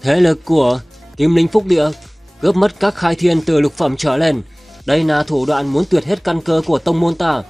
Thế lực của Kim Linh Phúc Địa cướp mất các khai thiên từ lục phẩm trở lên. Đây là thủ đoạn muốn tuyệt hết căn cơ của tông môn ta.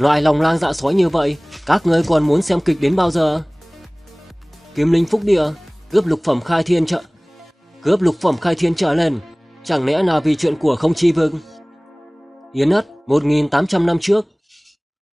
Loại lòng lang dạ sói như vậy, các ngươi còn muốn xem kịch đến bao giờ? Kim Linh Phúc Địa cướp lục phẩm khai thiên trợ cướp lục phẩm khai thiên trở lên, chẳng lẽ là vì chuyện của không chi vương? Yến ất 1.800 năm trước,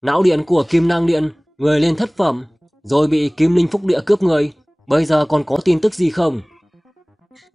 não điện của Kim Nang Điện người lên thất phẩm, rồi bị Kim Linh Phúc Địa cướp người, bây giờ còn có tin tức gì không?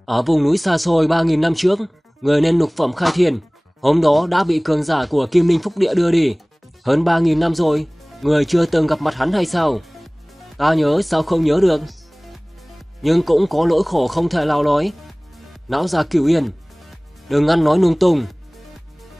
Ở vùng núi xa xôi 3.000 năm trước, người lên lục phẩm khai thiên, hôm đó đã bị cường giả của Kim Linh Phúc Địa đưa đi. Hơn 3.000 năm rồi, người chưa từng gặp mặt hắn hay sao? Ta nhớ sao không nhớ được? Nhưng cũng có lỗi khổ không thể lao nói. Não già cửu yên, đừng ăn nói nung tung.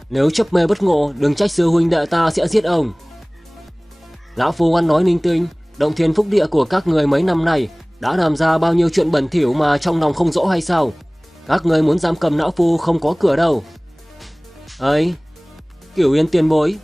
Nếu chấp mê bất ngộ, đừng trách sư huynh đệ ta sẽ giết ông. Lão Phu ăn nói ninh tinh, động thiên phúc địa của các người mấy năm này đã làm ra bao nhiêu chuyện bẩn thỉu mà trong lòng không rõ hay sao? Các người muốn giam cầm lão phu không có cửa đâu. Ấy, Cửu Yên tiền bối,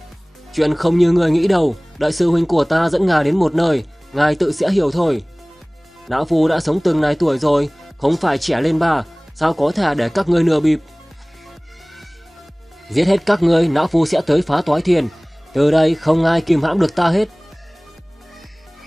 chuyện không như người nghĩ đâu, đại sư huynh của ta dẫn ngài đến một nơi, ngài tự sẽ hiểu thôi. Lão phu đã sống từng này tuổi rồi, không phải trẻ lên ba, sao có thể để các ngươi nửa bịp. Giết hết các ngươi, lão phu sẽ tới phá toái thiên, từ đây không ai kìm hãm được ta hết.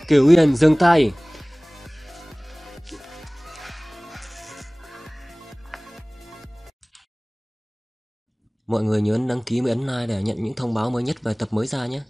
Cửu Yên dừng tay, Mọi người nhớ đăng ký và ấn like để nhận những thông báo mới nhất về tập mới ra nhé.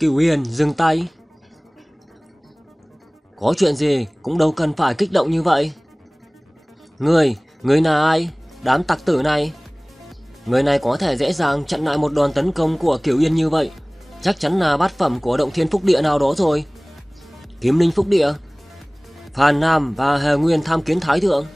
Cửu Yên dừng tay. Có chuyện gì cũng đâu cần phải kích động như vậy. Người, người là ai? Đám tặc tử này. Người này có thể dễ dàng chặn lại một đòn tấn công của Cửu Yên như vậy. Chắc chắn là bát phẩm của động thiên phúc địa nào đó rồi. Kiếm linh phúc địa Phan Nam và Hề Nguyên tham kiến Thái Thượng.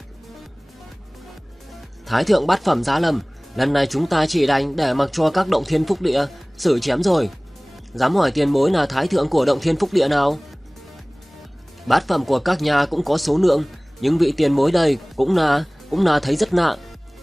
Thái Thượng bắt phẩm giá lầm. lần này chúng ta chỉ đánh để mặc cho các động thiên phúc địa xử chém rồi. Dám hỏi tiền mối là thái thượng của động thiên phúc địa nào? Bát phẩm của các nhà cũng có số lượng, nhưng vị tiền mối đây cũng là cũng là thấy rất nặng.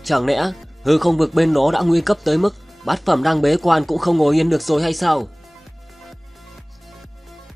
Chẳng lẽ hư không vực bên đó đã nguy cấp tới mức bát phẩm đang bế quan cũng không ngồi yên được rồi hay sao?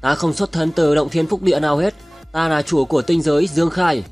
Ta không xuất thân từ động thiên phúc địa nào hết, ta là chủ của tinh giới Dương Khai.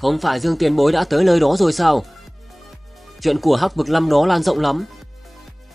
Không phải Dương tiền bối đã tới nơi đó rồi sao? Chuyện của hắc vực Lâm đó lan rộng lắm.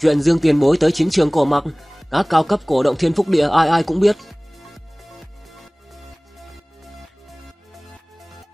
Chuyện Dương tiền bối tới chiến trường cổ mặc, các cao cấp cổ động thiên phúc địa ai ai cũng biết.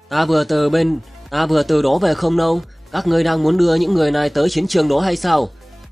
Ta vừa từ bên, ta vừa từ đó về không đâu, các ngươi đang muốn đưa những người này tới chiến trường đó hay sao?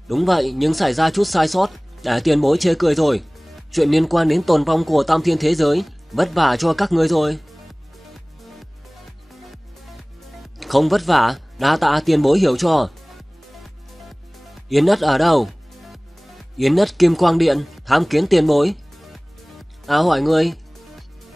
Đúng vậy, nhưng xảy ra chút sai sót, để tiền bối chê cười rồi. Chuyện liên quan đến tồn vong của tam thiên thế giới, vất vả cho các ngươi rồi. Không vất vả, đa tạ tiền bối hiểu cho. Yến nất ở đâu? Yến nất Kim Quang Điện, tham kiến tiền bối. À hỏi ngươi,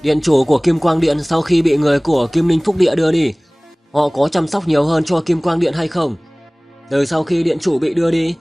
điện chủ của Kim Quang Điện sau khi bị người của Kim Linh Phúc Địa đưa đi, họ có chăm sóc nhiều hơn cho Kim Quang Điện hay không? Từ sau khi điện chủ bị đưa đi,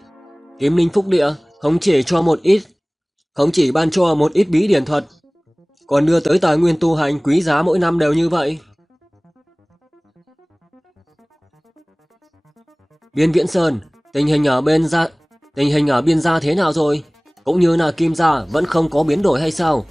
Kim Linh Phúc Địa không chỉ cho một ít, không chỉ ban cho một ít bí điển thuật, còn đưa tới tài nguyên tu hành quý giá mỗi năm đều như vậy. Biên Viễn Sơn, tình hình ở bên gia tình hình ở biên gia thế nào rồi? Cũng như là Kim gia vẫn không có biến đổi hay sao?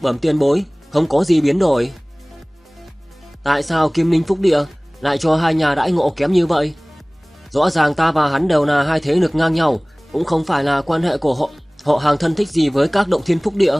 Bẩm tiền bối, không có gì biến đổi. Tại sao Kim Ninh Phúc Địa lại cho hai nhà đãi ngộ kém như vậy? Rõ ràng ta và hắn đều là hai thế lực ngang nhau, cũng không phải là quan hệ của họ họ hàng thân thích gì với các động thiên phúc địa.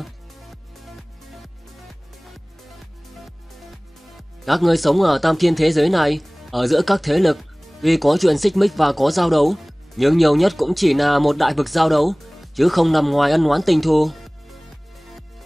Các ngươi sống ở tam thiên thế giới này, ở giữa các thế lực, tuy có chuyện xích mích và có giao đấu, nhưng nhiều nhất cũng chỉ là một đại vực giao đấu, chứ không nằm ngoài ân oán tình thù.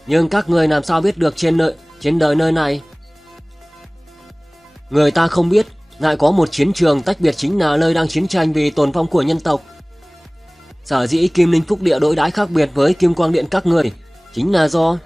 Nhưng các người làm sao biết được trên nơi, trên đời nơi này? Người ta không biết, lại có một chiến trường tách biệt chính là nơi đang chiến tranh vì tồn vong của nhân tộc. Sở dĩ Kim Linh Phúc Địa đối đãi khác biệt với Kim Quang Điện các người, chính là do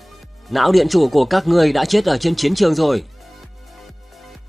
não điện chủ của các người đã chết ở trên chiến trường rồi.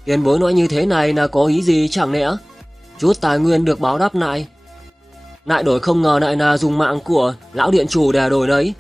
Tiền bối nói như thế này là có ý gì chẳng lẽ? Chút tài nguyên được báo đáp lại. Lại đổi không ngờ lại là dùng mạng của lão điện chủ để đổi đấy.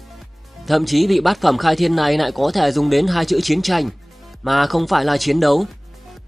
Thậm chí vị bát phẩm khai thiên này lại có thể dùng đến hai chữ chiến tranh, mà không phải là chiến đấu.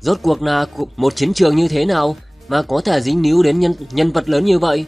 Rốt cuộc là một chiến trường như thế nào mà có thể dính níu đến nhân, nhân vật lớn như vậy?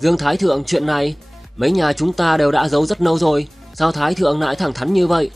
Dương Thái Thượng chuyện này, mấy nhà chúng ta đều đã giấu rất lâu rồi, sao Thái Thượng lại thẳng thắn như vậy?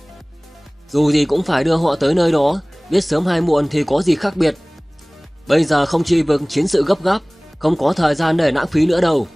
Dù gì cũng phải đưa họ tới nơi đó, biết sớm hay muộn thì có gì khác biệt. Bây giờ không chi vực chiến sự gấp gáp, không có thời gian để lãng phí nữa đâu.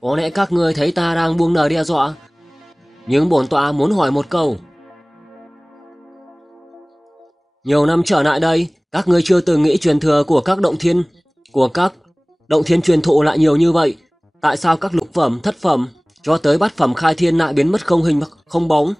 Có lẽ các ngươi thấy ta đang buông lời đe dọa, nhưng bổn tọa muốn hỏi một câu. Nhiều năm trở lại đây, các ngươi chưa từng nghĩ truyền thừa của các động thiên, của các động thiên truyền thụ lại nhiều như vậy. Tại sao các lục phẩm, thất phẩm, cho tới bát phẩm khai thiên lại biến mất không hình không bóng?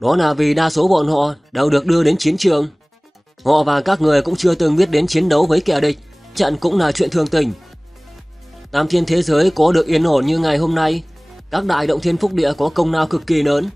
Đó là vì đa số bọn họ đều được đưa đến chiến trường. Họ và các người cũng chưa từng biết đến chiến đấu với kẻ địch, trận cũng là chuyện thường tình. Tam thiên thế giới có được yên ổn như ngày hôm nay, các đại động thiên phúc địa có công lao cực kỳ lớn.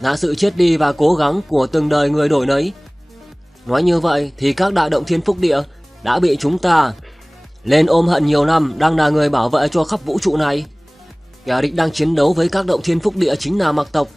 Là sự chết đi và cố gắng của từng đời người đổi nấy. Nói như vậy thì các đại động thiên phúc địa đã bị chúng ta lên ôm hận nhiều năm đang là người bảo vệ cho khắp vũ trụ này. Kẻ địch đang chiến đấu với các động thiên phúc địa chính là mặc tộc.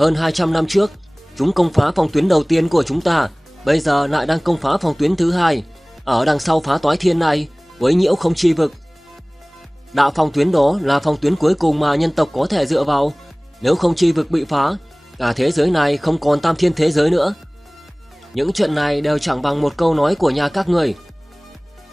Hơn 200 năm trước, chúng công phá phòng tuyến đầu tiên của chúng ta, bây giờ lại đang công phá phòng tuyến thứ hai ở đằng sau phá toái thiên này với nhiễu không chi vực. Đạo phòng tuyến đó là phòng tuyến cuối cùng mà nhân tộc có thể dựa vào. Nếu không chi vực bị phá, cả thế giới này không còn tam thiên thế giới nữa. Những chuyện này đều chẳng bằng một câu nói của nhà các người.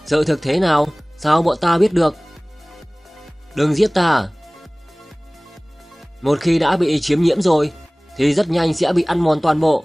Sự thực thế nào, sao bọn ta biết được? Đừng giết ta. Một khi đã bị chiếm nhiễm rồi, thì rất nhanh sẽ bị ăn mòn toàn bộ.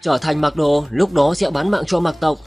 Trở thành mặc đồ, lúc đó sẽ bán mạng cho mặc tộc.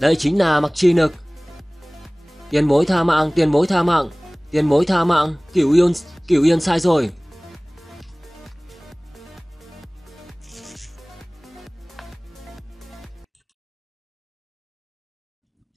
Đây chính là mặc chi nực. Tiền bối tha mạng, tiền bối tha mạng, tiền bối tha mạng, cửu yên, cửu yên sai rồi.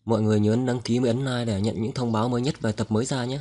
Mọi người nhớ đăng ký và ấn like để nhận những thông báo mới nhất về tập mới ra nhé.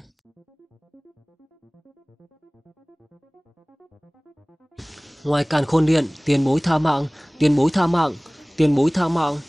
Ngoài càn khôn điện, tiền bối tha mạng, tiền bối tha mạng, tiền bối tha mạng.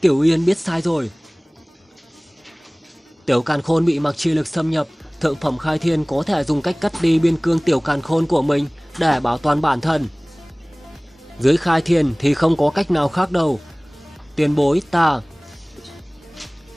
tiểu Yên biết sai rồi. tiểu càn khôn bị mặc chi lực xâm nhập, thượng phẩm khai thiên có thể dùng cách cắt đi biên cương tiểu càn khôn của mình để bảo toàn bản thân. Dưới khai thiên thì không có cách nào khác đâu. Tiền bối ta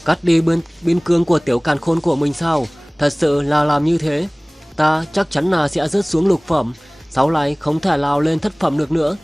Cắt đi biên, biên cương của tiểu càn khôn của mình sao? Thật sự là làm như thế. Ta chắc chắn là sẽ rớt xuống lục phẩm, sau này không thể lao lên thất phẩm được nữa.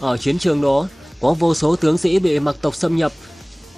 Ở chiến trường đó, có vô số tướng sĩ bị mặc tộc xâm nhập,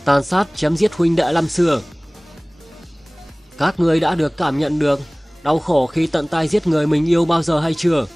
tàn sát chém giết huynh đệ năm xưa. Các ngươi đã được cảm nhận được đau khổ khi tận tay giết người mình yêu bao giờ hay chưa?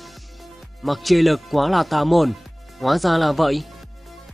Mặc chi lực quá là tà môn, hóa ra là vậy.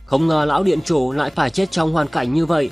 Không ngờ lão điện chủ lại phải chết trong hoàn cảnh như vậy.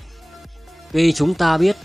Tuy chúng ta biết,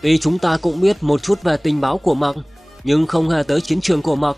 tuy chúng ta cũng biết một chút về tình báo của Mặc, nhưng không hề tới chiến trường của Mặc.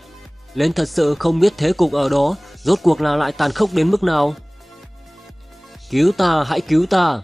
Lên thật sự không biết thế cục ở đó rốt cuộc là lại tàn khốc đến mức nào. Cứu ta, hãy cứu ta.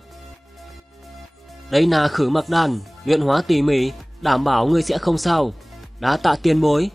Đây là khử mặc đàn, luyện hóa tỉ mỉ, đảm bảo ngươi sẽ không sao. Đã tạ tiền bối.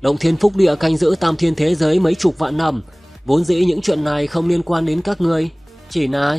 Động thiên phúc địa canh giữ tam thiên thế giới mấy chục vạn năm, vốn dĩ những chuyện này không liên quan đến các ngươi, chỉ là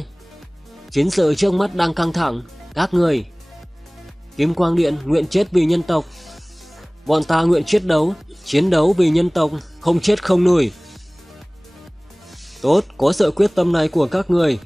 chiến sự trước mắt đang căng thẳng, các ngươi. Kim Quang Điện nguyện chết vì nhân tộc. Bọn ta nguyện chiến đấu, chiến đấu vì nhân tộc, không chết không nuôi. Tốt, có sự quyết tâm này của các người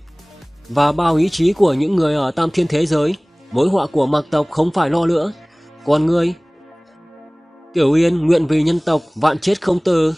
và bao ý chí của những người ở tam thiên thế giới, mối họa của mặc tộc không phải lo nữa. Còn ngươi, Kiểu Yên nguyện vì nhân tộc vạn chết không từ.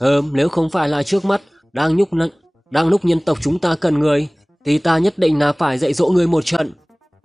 Hờm, nếu không phải là trước mắt đang nhúc nặng, đang lúc nhân tộc chúng ta cần người, thì ta nhất định là phải dạy dỗ người một trận.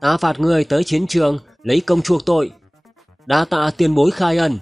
Ta phạt người tới chiến trường, lấy công chuộc tội. Đa tạ tiền bối khai ân.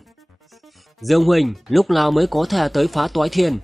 Dương Huỳnh lúc nào mới có thể tới phá toái thiên?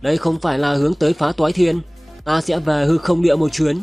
Đây không phải là hướng tới phá toái thiên, ta sẽ về hư không địa một chuyến.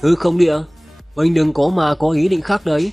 Hư không địa, Huỳnh đừng có mà có ý định khác đấy.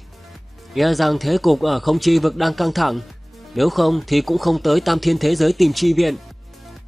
Nghe rằng thế cục ở không chi vực đang căng thẳng, nếu không thì cũng không tới tam thiên thế giới tìm chi viện.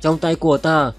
Trong tay của ta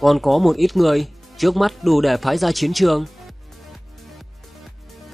còn có một ít người, trước mắt đủ để phái ra chiến trường.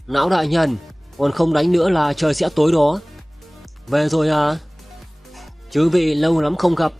Não đại nhân, còn không đánh nữa là trời sẽ tối đó. Về rồi à? Chứ vị lâu lắm không gặp.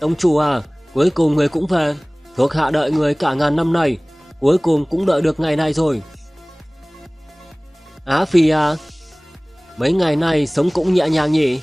Tông chủ à, cuối cùng người cũng về. Thuộc hạ đợi người cả ngàn năm này, cuối cùng cũng đợi được ngày này rồi. Á Phi à, mấy ngày nay sống cũng nhẹ nhàng nhỉ.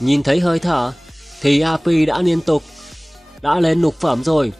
Nhìn thấy hơi thở, thì A Phi đã liên tục, đã lên lục phẩm rồi.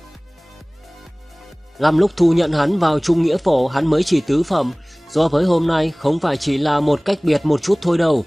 Làm lúc thu nhận hắn vào trung nghĩa phổ hắn mới chỉ tứ phẩm, do với hôm nay không phải chỉ là một cách biệt một chút thôi đâu.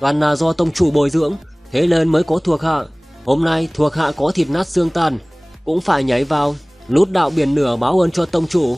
Toàn là do tông chủ bồi dưỡng, thế nên mới có thuộc hạ. Hôm nay thuộc hạ có thịt nát xương tan, cũng phải nhảy vào, lút đạo biển nửa báo ơn cho tông chủ.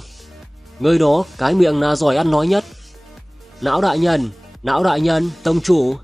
Người đó cái miệng là giỏi ăn nói nhất. Não đại nhân, não đại nhân, tông chủ,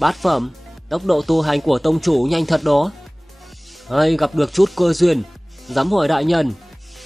bát phẩm, tốc độ tu hành của tông chủ nhanh thật đó. Hay gặp được chút cơ duyên, dám hỏi đại nhân,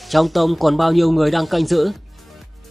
trong tông còn bao nhiêu người đang canh giữ?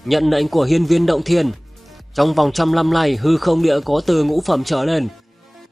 Nhận lệnh của hiên viên động thiên, trong vòng trăm năm này hư không địa có từ ngũ phẩm trở lên.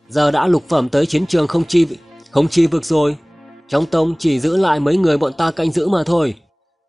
Giờ đã lục phẩm tới chiến trường không chi không chi vực rồi. Trong tông chỉ giữ lại mấy người bọn ta canh giữ mà thôi.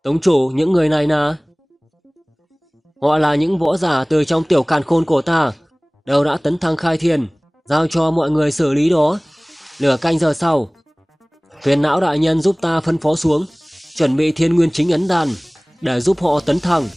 Tống chủ những người này là... Họ là những võ giả từ trong tiểu càn khôn của ta, đều đã tấn thăng khai thiên, giao cho mọi người xử lý đó. Nửa canh giờ sau, huyền não đại nhân giúp ta phân phó xuống, chuẩn bị thiên nguyên chính ấn đàn, để giúp họ tấn thăng.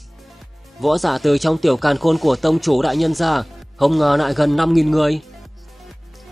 Võ giả từ trong tiểu càn khôn của tông chủ đại nhân ra, không ngờ lại gần 5.000 người.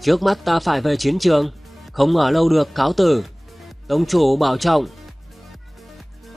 Trước mắt ta phải về chiến trường, không ngờ lâu được cáo tử. Tông chủ bảo trọng.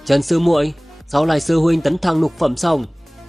Trần sư muội, sau này sư huynh tấn thăng lục phẩm xong,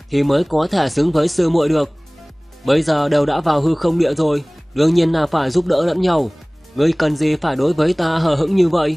thì mới có thể xứng với sư muội được. Bây giờ đều đã vào hư không địa rồi, đương nhiên là phải giúp đỡ lẫn nhau. Ngươi cần gì phải đối với ta hờ hững như vậy?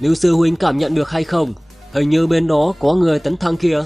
Lưu sư huynh cảm nhận được hay không? Hình như bên đó có người tấn thăng kia.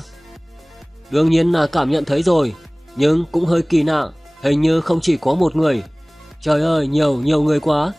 Đương nhiên là cảm nhận thấy rồi, nhưng cũng hơi kỳ lạ, hình như không chỉ có một người. Trời ơi, nhiều, nhiều người quá.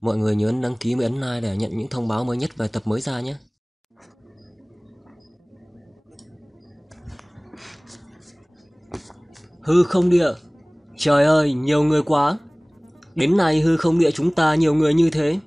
Mọi người nhớ đăng ký và ấn like để nhận những thông báo mới nhất về tập mới ra nhé. Hư không địa Trời ơi, nhiều người quá Đến nay hư không địa chúng ta nhiều người như thế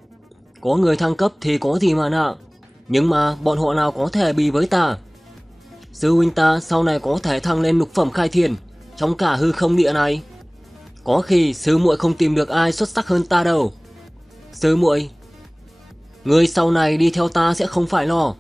Có người thăng cấp thì có gì mà nạ Nhưng mà bọn họ nào có thể bì với ta Sư huynh ta sau này có thể thăng lên lục phẩm khai thiên Trong cả hư không địa này có khi sư muội không tìm được ai xuất sắc hơn ta đâu. Sư muội, người sau này đi theo ta sẽ không phải lo.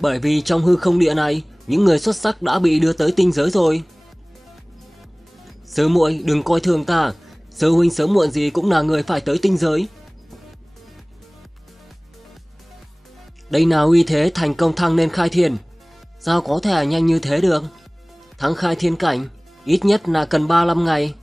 Bởi vì trong hư không địa này, những người xuất sắc đã bị đưa tới tinh giới rồi. Sư muội đừng coi thường ta, sư huynh sớm muộn gì cũng là người phải tới tinh giới. Đây nào uy thế thành công thăng lên khai thiên. Sao có thể nhanh như thế được? Thắng khai thiên cảnh, ít nhất là cần 35 ngày.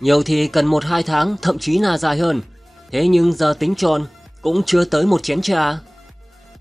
Nhiều thì cần 1-2 tháng, thậm chí là dài hơn. Thế nhưng giờ tính tròn, cũng chưa tới một chén trà.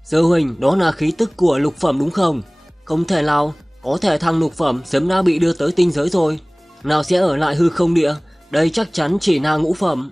Sư huynh, đó là khí tức của lục phẩm đúng không? Không thể nào, có thể thăng lục phẩm sớm đã bị đưa tới tinh giới rồi. Nào sẽ ở lại hư không địa, đây chắc chắn chỉ là ngũ phẩm.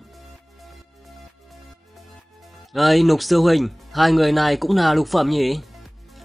Ây, Nục Sư Huynh, hai người này cũng là lục phẩm nhỉ?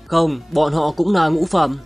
Không, bọn họ cũng là ngũ phẩm.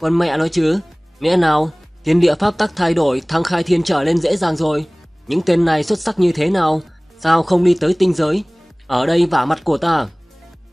Còn mẹ nói chứ, nghĩa nào, thiên địa pháp tắc thay đổi, thăng khai thiên trở lên dễ dàng rồi. Những tên này xuất sắc như thế nào, sao không đi tới tinh giới? Ở đây vả mặt của ta,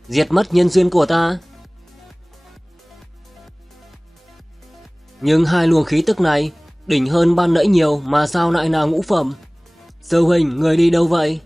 diệt mất nhân duyên của ta. Nhưng hai luồng khí tức này đỉnh hơn ban nãy nhiều mà sao lại là ngũ phẩm? Sư huynh, người đi đâu vậy?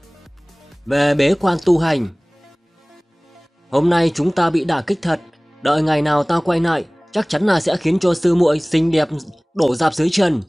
Về bế quan tu hành. Hôm nay chúng ta bị đả kích thật, đợi ngày nào ta quay lại, chắc chắn là sẽ khiến cho sư muội xinh đẹp đổ dạp dưới chân.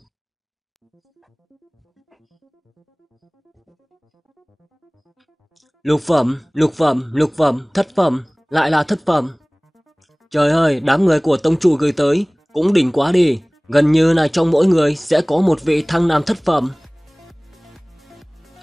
Lục phẩm, lục phẩm, lục phẩm, thất phẩm, lại là thất phẩm. Trời ơi, đám người của tông chủ gửi tới, cũng đỉnh quá đi, gần như là trong mỗi người sẽ có một vị thăng nam thất phẩm.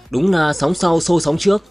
Đúng là sóng sau xô sóng trước.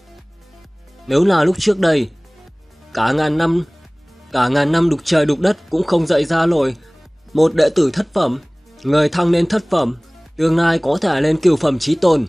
Nếu là lúc trước đây, cả ngàn năm, cả ngàn năm đục trời đục đất cũng không dậy ra nổi một đệ tử thất phẩm, người thăng lên thất phẩm, tương lai có thể lên cửu phẩm chí tôn.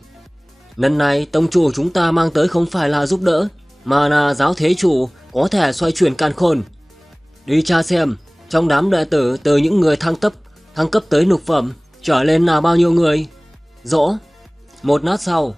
Lần này tông chủ chúng ta mang tới không phải là giúp đỡ, mà là giáo thế chủ có thể xoay chuyển can khôn. Đi tra xem, trong đám đệ tử từ những người thăng cấp, thăng cấp tới lục phẩm, trở lên là bao nhiêu người? Rõ. Một nát sau,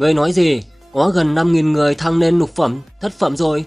Ngươi nói gì? Có gần 5.000 người thăng lên lục phẩm, thất phẩm rồi.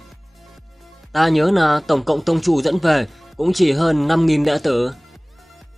Ta nhớ là tổng cộng tông chủ dẫn về cũng chỉ hơn 5.000 đệ tử.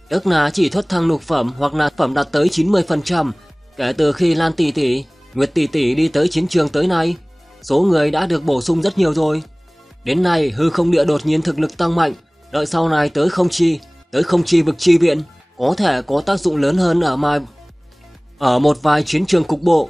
Tức là chỉ thoát thăng lục phẩm hoặc là phẩm đạt tới 90% kể từ khi Lan Tỷ Tỷ, Nguyệt Tỷ Tỷ đi tới chiến trường tới nay. Số người đã được bổ sung rất nhiều rồi. Đến nay hư không địa đột nhiên thực lực tăng mạnh, đợi sau này tới không chi, tới không chi vực chi viện, có thể có tác dụng lớn hơn ở mai ở một vài chiến trường cục bộ.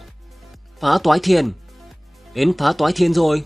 Phá toái thiên. Đến phá toái thiên rồi.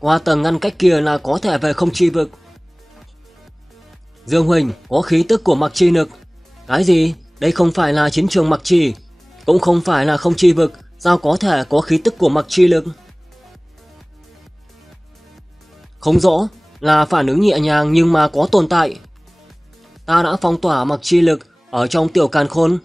Qua tầng ngăn cách kia là có thể về không chi vực. Dương Huỳnh có khí tức của mặc chi nực. Cái gì? Đây không phải là chiến trường mặc chi. Cũng không phải là không chi vực. Sao có thể có khí tức của mặc chi lực? Không rõ. Là phản ứng nhẹ nhàng nhưng mà có tồn tại. Ta đã phong tỏa mặc chi lực ở trong tiểu càn khôn.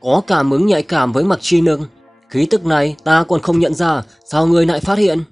Có cảm ứng nhạy cảm với mặc chi lực. Khí tức này ta còn không nhận ra, sao người lại phát hiện?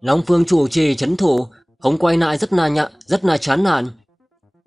Long Phương chủ trì chấn thủ, không quay lại rất là nhạ, rất là chán nản.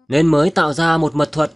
Nên mới tạo ra một mật thuật.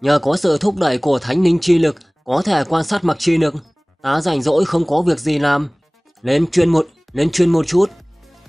Nhờ có sự thúc đẩy của thánh linh chi lực, có thể quan sát mặc chi lực. Ta rảnh rỗi không có việc gì làm. nên chuyên một, nên chuyên một chút.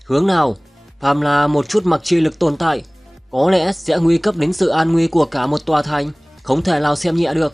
Hướng nào? Phàm là một chút mặc chi lực tồn tại, có lẽ sẽ nguy cấp đến sự an nguy của cả một tòa thành, không thể nào xem nhẹ được.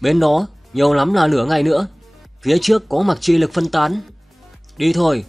Bên đó, nhiều lắm là nửa ngày nữa. Phía trước có mặc chi lực phân tán. Đi thôi.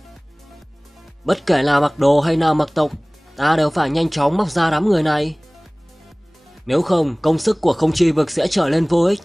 Bất kể là mặc đồ hay là mặc tộc, ta đều phải nhanh chóng móc ra đám người này. Nếu không, công sức của không chi vực sẽ trở lên vô ích.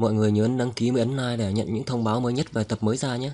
Mọi người nhớ đăng ký và ấn like để nhận những thông báo mới nhất về tập mới ra nhé.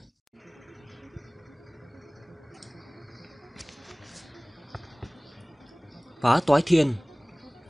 Phá toái thiên,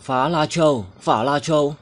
Phá La Châu Phá La Châu.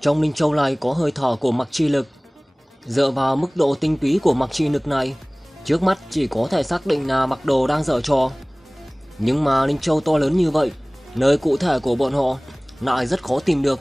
Trong Linh Châu này có hơi thở của mặc chi lực. Dựa vào mức độ tinh túy của mặc chi lực này, Trước mắt chỉ có thể xác định là mặc đồ đang dở trò. Nhưng mà Linh Châu to lớn như vậy, Nơi cụ thể của bọn họ lại rất khó tìm được.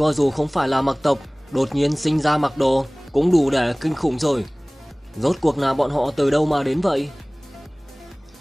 Cho dù không phải là mặc tộc Đột nhiên sinh ra mặc đồ Cũng đủ để kinh khủng rồi Rốt cuộc là bọn họ từ đâu mà đến vậy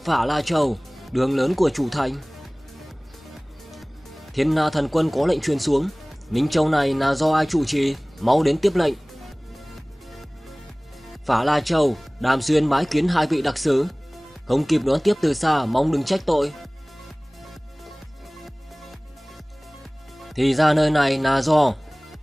Phả La Châu đường lớn của chủ thành. Thiên Na thần quân có lệnh truyền xuống, Ninh Châu này là do ai chủ trì, mau đến tiếp lệnh. Phả La Châu, Đàm Xuyên bái kiến hai vị đặc sứ. Không kịp đón tiếp từ xa, mong đừng trách tội. Thì ra nơi này là do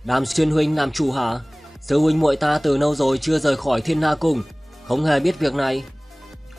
Đàm Xuyên huynh làm chủ hả? Sư huynh muội ta từ lâu rồi chưa rời khỏi Thiên Na Cung, không hề biết việc này.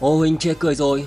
Ô huynh chê cười rồi.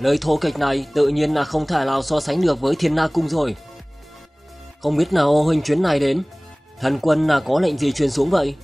Lời thô kịch này tự nhiên là không thể nào so sánh được với Thiên Na Cung rồi. Không biết nào ô huynh chuyến này đến, thần quân là có lệnh gì truyền xuống vậy?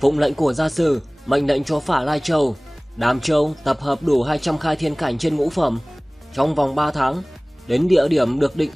Phụng lệnh của gia sư, mệnh lệnh cho Phả Lai Châu, Đàm Châu tập hợp đủ 200 khai thiên cảnh trên ngũ phẩm trong vòng 3 tháng đến địa điểm được định,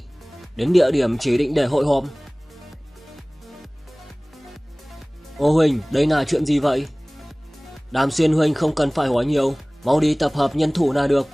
đến địa điểm chỉ định để hội họp. Ô Huỳnh, đây là chuyện gì vậy? Đàm Xuyên Huỳnh không cần phải hỏi nhiều, mau đi tập hợp nhân thủ là được.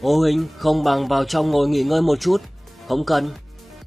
Ô Huỳnh, không bằng vào trong ngồi nghỉ ngơi một chút, không cần.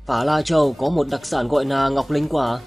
Phả La Châu có một đặc sản gọi là Ngọc Linh Quả.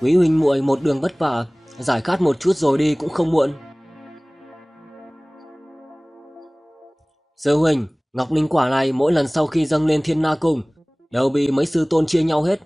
Quý Huỳnh muội một đường vất vả, giải khát một chút rồi đi cũng không muộn. Sư Huỳnh, Ngọc Linh Quả này mỗi lần sau khi dâng lên Thiên Na Cung đều bị mấy sư tôn chia nhau hết.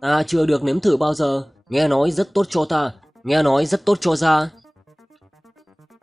Ta chưa được nếm thử bao giờ, Nghe nói rất tốt cho ta, nghe nói rất tốt cho ra.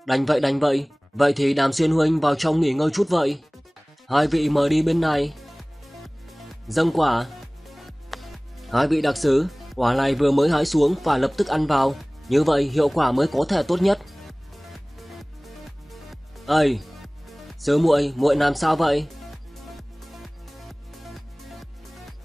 Đành vậy đành vậy, vậy thì đàm xuyên huynh vào trong nghỉ ngơi chút vậy. Hai vị mời đi bên này. Dâng quả. Hai vị đặc sứ, quả này vừa mới hái xuống phải lập tức ăn vào, như vậy hiệu quả mới có thể tốt nhất. Ây, sứ muội, muội làm sao vậy?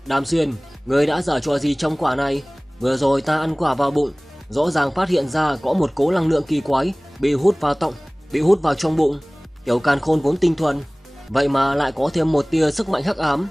Đàm xuyên, người đã giả trò gì trong quả này Vừa rồi ta ăn quả vào bụng, rõ ràng phát hiện ra có một cố năng lượng kỳ quái bị hút vào tọng, bị hút vào trong bụng. Tiểu càn khôn vốn tinh thuần, vậy mà lại có thêm một tia sức mạnh hắc ám.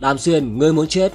Đàm xuyên, ngươi muốn chết.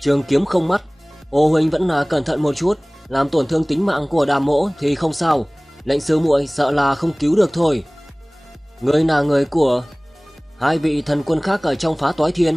Trường kiếm không mắt, ô huynh vẫn là cẩn thận một chút, làm tổn thương tính mạng của đàm mỗ thì không sao. Lệnh sư muội sợ là không cứu được thôi. Ngươi là người của hai vị thần quân khác ở trong phá toái thiên.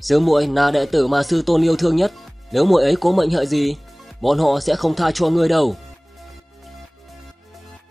Sư muội là đệ tử mà sư tôn yêu thương nhất, nếu muội ấy có mệnh hệ gì, bọn họ sẽ không tha cho ngươi đâu.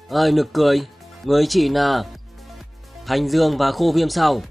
Ơi nực cười, người chỉ là Thành Dương và Khô Viêm sao?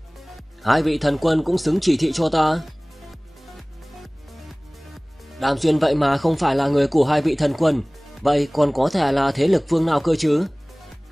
Hai vị thần quân cũng xứng chỉ thị cho ta. Đàm Xuyên vậy mà không phải là người của hai vị thần quân, vậy còn có thể là thế lực phương nào cơ chứ?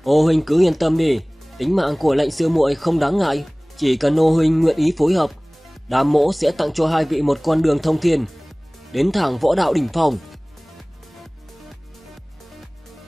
Ô huynh cứ yên tâm đi, tính mạng của lệnh sư muội không đáng ngại, chỉ cần ô huynh nguyện ý phối hợp đám mỗ sẽ tặng cho hai vị một con đường thông thiên, đến thẳng võ đạo đỉnh phong.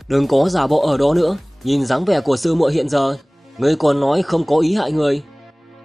Đừng có giả bộ ở đó nữa, nhìn dáng vẻ của sư muội hiện giờ, ngươi còn nói không có ý hại người.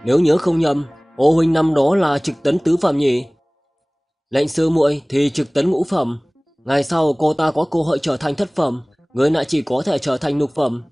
Nếu nhớ không nhầm, ô huynh năm đó là trực tấn tứ phẩm nhỉ? Lệnh sư muội thì trực tấn ngũ phẩm, ngày sau cô ta có cơ hội trở thành thất phẩm, ngươi lại chỉ có thể trở thành lục phẩm.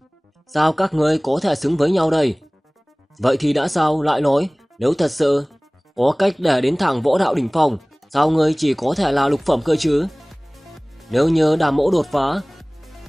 Sao các ngươi có thể xứng với nhau đây? Vậy thì đã sao lại nói, nếu thật sự có cách để đến thẳng võ đạo đỉnh phong, sao ngươi chỉ có thể là lục phẩm cơ chứ? Nếu như đàm mẫu đột phá,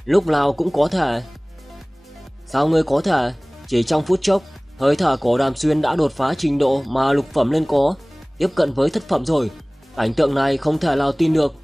lúc nào cũng có thể. Sao ngươi có thể? Chỉ trong phút chốc, hơi thở của đàm xuyên đã đột phá trình độ mà lục phẩm lên có, tiếp cận với thất phẩm rồi. Cảnh tượng này không thể nào tin được.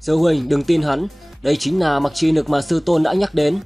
Sư huynh đừng tin hắn, đây chính là mặc chi lực mà sư tôn đã nhắc đến.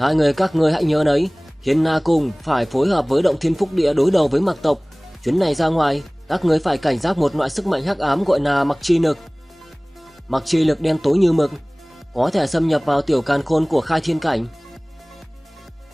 Hai người các ngươi hãy nhớ đấy, Thiên Na Cung phải phối hợp với động thiên phúc địa đối đầu với mặc tộc. Chuyến này ra ngoài, các người phải cảnh giác một loại sức mạnh hắc ám gọi là mặc chi lực. Mặc chi lực đen tối như mực, có thể xâm nhập vào tiểu càn khôn của khai thiên cảnh.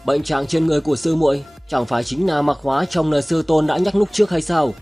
Bệnh trạng trên người của sư muội chẳng phải chính là mặc hóa trong lời sư tôn đã nhắc lúc trước hay sao?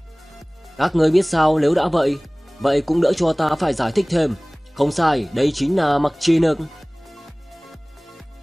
Các người biết sao nếu đã vậy, vậy cũng đỡ cho ta phải giải thích thêm. Không sai, đây chính là mặc chi lực.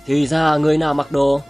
Thì ra người nào mặc đồ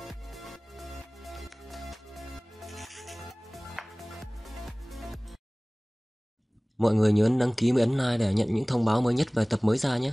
Mọi người nhớ đăng ký và ấn like để nhận những thông báo mới nhất về tập mới ra nhé.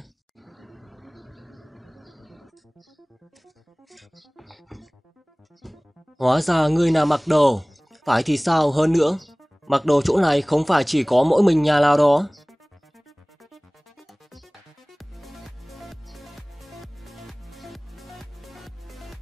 Hóa ra ngươi là mặc đồ, phải thì sao hơn nữa. Mặc đồ chỗ này không phải chỉ có mỗi mình nhà lao đó.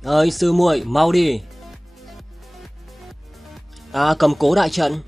Ơi, sư muội, mau đi. Ta cầm cố đại trận.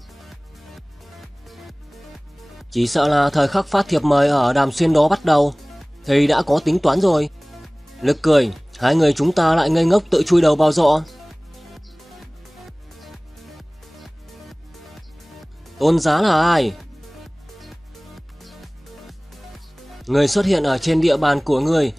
Chỉ sợ là thời khắc phát thiệp mời ở đàm xuyên đó bắt đầu, Thì đã có tính toán rồi Lực cười, Hai người chúng ta lại ngây ngốc tự chui đầu vào rọ Tôn giá là ai? người xuất hiện ở trên địa bàn của người.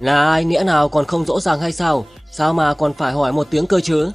Là ai nghĩa nào còn không rõ ràng hay sao? Sao mà còn phải hỏi một tiếng cơ chứ?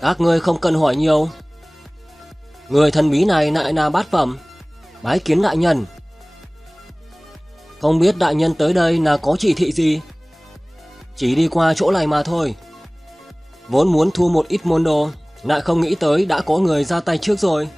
Các ngươi không cần hỏi nhiều. Người thần bí này lại là bát phẩm. Bái kiến đại nhân. Không biết đại nhân tới đây là có chỉ thị gì? Chỉ đi qua chỗ này mà thôi. Vốn muốn thu một ít môn đồ, lại không nghĩ tới đã có người ra tay trước rồi.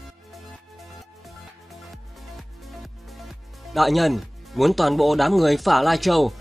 Đại nhân, muốn toàn bộ đám người phả Lai Châu,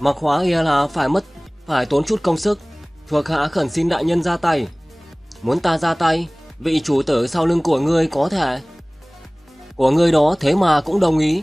mặc hóa e là phải mất, phải tốn chút công sức. Thuộc hạ khẩn xin đại nhân ra tay. Muốn ta ra tay, vị chủ tử sau lưng của ngươi có thể. Của ngươi đó thế mà cũng đồng ý.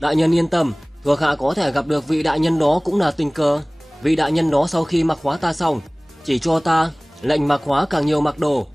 Đại nhân yên tâm, thuộc hạ có thể gặp được vị đại nhân đó cũng là tình cờ. Vị đại nhân đó sau khi mặc hóa ta xong, chỉ cho ta lệnh mặc hóa càng nhiều mặc đồ.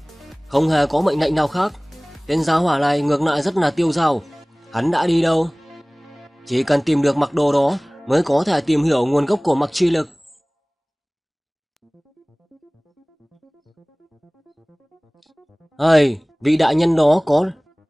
Không hề có mệnh lệnh nào khác. Tên giáo hỏa này ngược lại rất là tiêu dao. Hắn đã đi đâu? Chỉ cần tìm được mặc đồ đó mới có thể tìm hiểu nguồn gốc của mặc chi lực. Ây, vị đại nhân đó có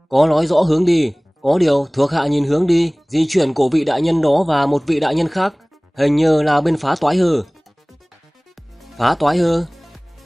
có nói rõ hướng đi, có điều thuộc hạ nhìn hướng đi, di chuyển của vị đại nhân đó và một vị đại nhân khác, hình như là bên phá toái hư. Phá toái hư?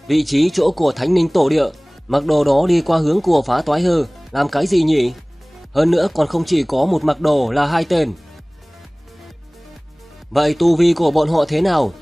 Vị trí chỗ của Thánh Ninh Tổ Địa, mặc đồ đó đi qua hướng của phá toái hư, làm cái gì nhỉ? Hơn nữa còn không chỉ có một mặc đồ là hai tên. Vậy tu vi của bọn họ thế nào?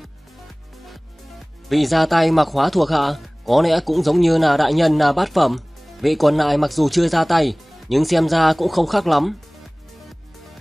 Vị ra tay mặc hóa thuộc hạ có lẽ cũng giống như là đại nhân là bát phẩm. Vị còn lại mặc dù chưa ra tay, nhưng xem ra cũng không khác lắm.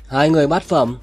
Hai người bát phẩm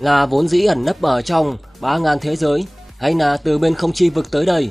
là vốn dĩ ẩn nấp ở trong ba ngàn thế giới hay là từ bên không chi vực tới đây.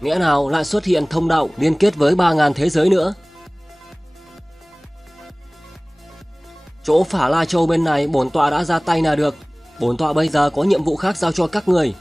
Nghĩa nào lại xuất hiện thông đạo liên kết với ba ngàn thế giới nữa. Chỗ phả La Châu bên này bổn tọa đã ra tay là được. Bổn tọa bây giờ có nhiệm vụ khác giao cho các người.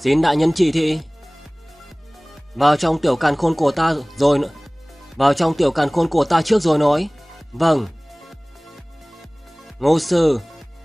Xin đại nhân chỉ thị. Vào trong tiểu càn khôn của ta rồi. Vào trong tiểu càn khôn của ta trước rồi nói. Vâng. Ngô sư,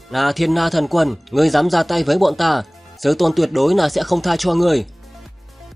là thiên na thần quân, ngươi dám ra tay với bọn ta, sứ tôn tuyệt đối là sẽ không tha cho ngươi.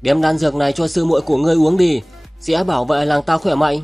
Đem đan dược này cho sư muội của ngươi uống đi, sẽ bảo vệ làng ta khỏe mạnh.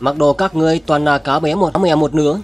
Mặc đồ các ngươi toàn là cá bé một mè một nướng.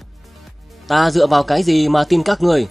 Ta dựa vào cái gì mà tin các người?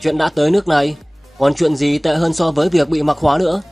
Chuyện đã tới nước này, còn chuyện gì tệ hơn so với việc bị mặc hóa nữa?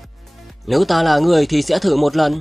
Nếu ta là người thì sẽ thử một lần.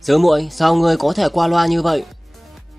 Sứ muội, sao ngươi có thể qua loa như vậy?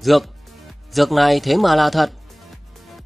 Dược, dược này thế mà là thật.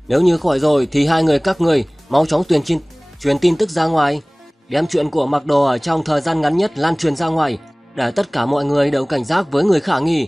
Nếu như khỏi rồi thì hai người các người mau chóng truyền tin, truyền tin tức ra ngoài, đem chuyện của mặc đồ ở trong thời gian ngắn nhất lan truyền ra ngoài, để tất cả mọi người đều cảnh giác với người khả nghi.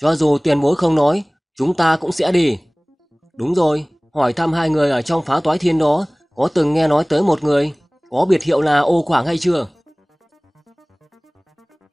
Cho dù tiền bối không nói, chúng ta cũng sẽ đi. Đúng rồi, hỏi thăm hai người ở trong phá toái thiên đó, có từng nghe nói tới một người, có biệt hiệu là ô quảng hay chưa?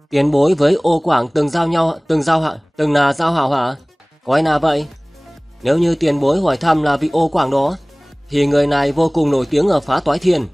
Tiền bối với ô quảng từng giao nhau, từng giao hạ, từng là giao hảo hả? Coi là vậy. Nếu như tiền bối hỏi thăm là vị ô quảng đó, thì người này vô cùng nổi tiếng ở phá toái thiên.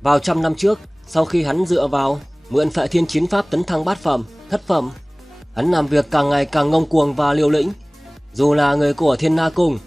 Vào trăm năm trước, sau khi hắn dựa vào mượn phệ thiên chiến pháp tấn thăng bát phẩm, thất phẩm, hắn làm việc càng ngày càng ngông cuồng và liều lĩnh. Dù là người của thiên na cung,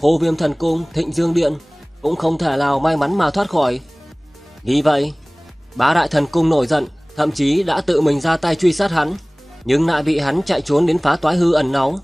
hồ viêm thần cung, thịnh dương điện, cũng không thể nào may mắn mà thoát khỏi. Vì vậy, bá đại thần cung nổi giận, thậm chí đã tự mình ra tay truy sát hắn, nhưng lại bị hắn chạy trốn đến phá toái hư ẩn náu.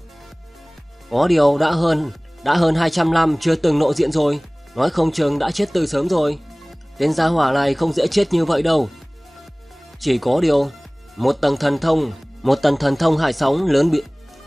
Có điều đã hơn, đã hơn 200 năm chưa từng nộ diện rồi, nói không chừng đã chết từ sớm rồi. Tên gia hỏa này không dễ chết như vậy đâu. Chỉ có điều, một tầng thần thông, một tầng thần thông hải sóng lớn biến,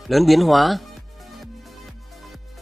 lớn biến hóa.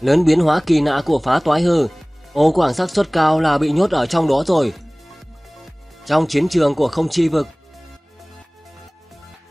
Lớn biến hóa kỳ lạ của phá toái hư, ô quảng xác suất cao là bị nhốt ở trong đó rồi. Trong chiến trường của không chi vực,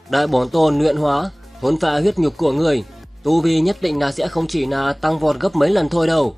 đại bổn tôn luyện hóa, thốn phá huyết nhục của người, tu vi nhất định là sẽ không chỉ là tăng vọt gấp mấy lần thôi đâu.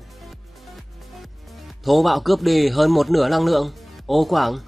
Thô bạo cướp đi hơn một nửa năng lượng, ô quảng,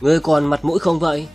ngươi còn mặt mũi không vậy?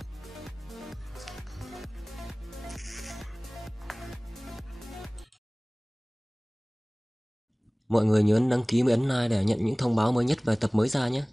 Mọi người nhớ đăng ký và ấn like để nhận những thông báo mới nhất về tập mới ra nhé.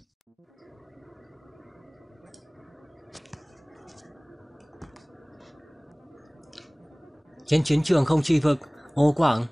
Trên chiến trường không chi vực, Hồ Quảng,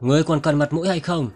ngươi còn cần mặt mũi hay không?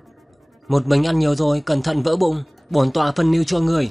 Một mình ăn nhiều rồi, cẩn thận vỡ bụng, bổn tọa phân lưu cho người.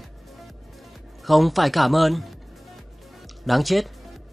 Không phải cảm ơn. Đáng chết,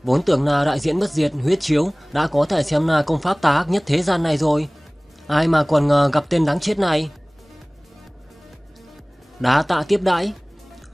Vốn tưởng là đại diễn bất diệt huyết chiếu đã có thể xem là công pháp tá ác nhất thế gian này rồi. Ai mà còn ngờ gặp tên đáng chết này. Đá tạ tiếp đãi.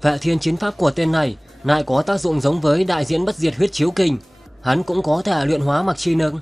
Vệ thiên chiến pháp của tên này lại có tác dụng giống với đại diễn bất diệt huyết chiếu kình. Hắn cũng có thể luyện hóa mặc chi nâng.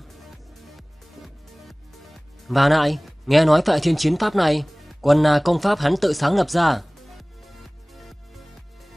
Và lại, nghe nói vệ thiên chiến pháp này còn là công pháp hắn tự sáng lập ra.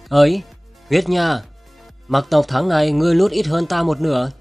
Ấy, huyết nha, mặc tộc tháng này ngươi lút ít hơn ta một nửa.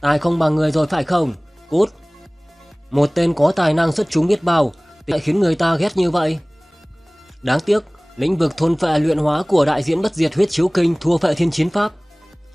Tài không bằng người rồi phải không? Cút. Một tên có tài năng xuất chúng biết bao, lại khiến người ta ghét như vậy. Đáng tiếc, lĩnh vực thôn phệ luyện hóa của đại diễn bất diệt huyết chiếu kinh thua phệ thiên chiến pháp.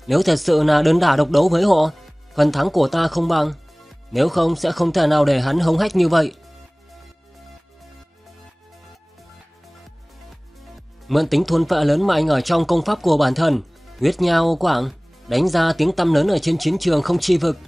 Nếu thật sự là đơn đả độc đấu với họ, phần thắng của ta không bằng. Nếu không sẽ không thể nào để hắn hống hách như vậy. Mượn tính thôn phệ lớn mạnh ở trong công pháp của bản thân, huyết nha ô quảng, đánh ra tiếng tăm lớn ở trên chiến trường không chi vực.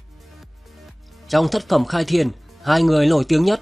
Trong thất phẩm khai thiền, hai người nổi tiếng nhất.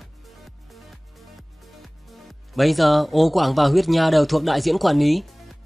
Bây giờ ô quảng và huyết nha đều thuộc đại diễn quản lý,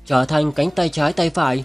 trở thành cánh tay trái tay phải,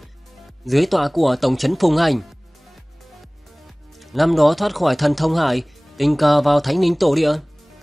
dưới tọa của Tổng trấn Phùng Hành. Năm đó thoát khỏi thần thông hải, tình cờ vào thánh ninh tổ địa,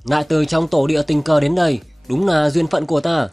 lại từ trong tổ địa tình cờ đến đây, đúng là duyên phận của ta.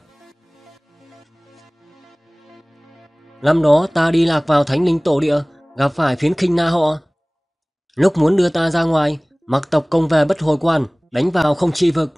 Năm đó ta đi lạc vào thánh linh tổ địa, gặp phải phiến khinh na họ. Lúc muốn đưa ta ra ngoài, mặc tộc công về bất hồi quan, đánh vào không chi vực.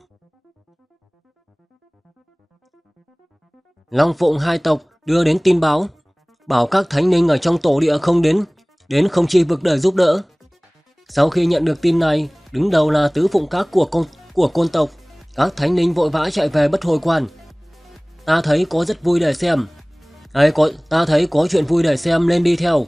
Long Phụng hai tộc đưa đến tin báo, bảo các thánh linh ở trong tổ địa không đến, đến không chi vực để giúp đỡ. Sau khi nhận được tin này, đứng đầu là tứ phụng các của con của côn tộc, các thánh linh vội vã chạy về bất hồi quan. Ta thấy có rất vui để xem, Ấy có, ta thấy có chuyện vui để xem nên đi theo.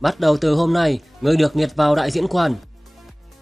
Bắt đầu từ hôm nay, ngươi được nghiệt vào đại diễn quan.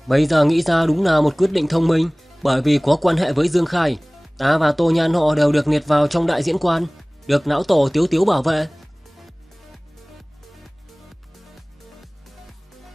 Bây giờ nghĩ ra đúng là một quyết định thông minh, bởi vì có quan hệ với Dương Khai. Ta và Tô Nhan họ đều được liệt vào trong đại diễn quan, được não tổ tiếu tiếu bảo vệ.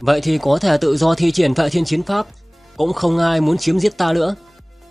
Vậy thì có thể tự do thi triển vệ thiên chiến pháp, cũng không ai muốn chiếm giết ta nữa.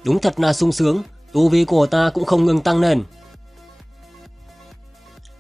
Đúng thật là sung sướng, tu vi của ta cũng không ngừng tăng lên.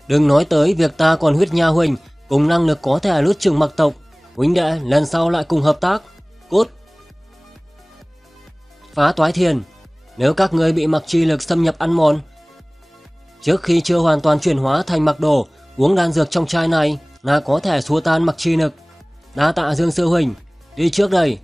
Đừng nói tới việc ta còn huyết nha huynh, cùng năng lực có thể lướt trường mặc tộc. Huynh đệ, lần sau lại cùng hợp tác. Cút! Phá toái thiền, nếu các ngươi bị mặc chi lực xâm nhập ăn mòn, trước khi chưa hoàn toàn chuyển hóa thành mặc đồ, uống đan dược trong chai này là có thể xua tan mặc chi lực. Đa tạ Dương Sư Huỳnh, đi trước đây.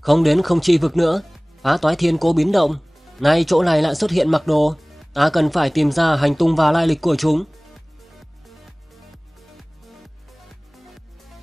Không đến không chi vực nữa, phá toái thiên cố biến động, nay chỗ này lại xuất hiện mặc đồ, Ta cần phải tìm ra hành tung và lai lịch của chúng.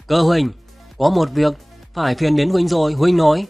Cơ Huỳnh, có một việc phải phiền đến Huynh rồi, Huynh nói.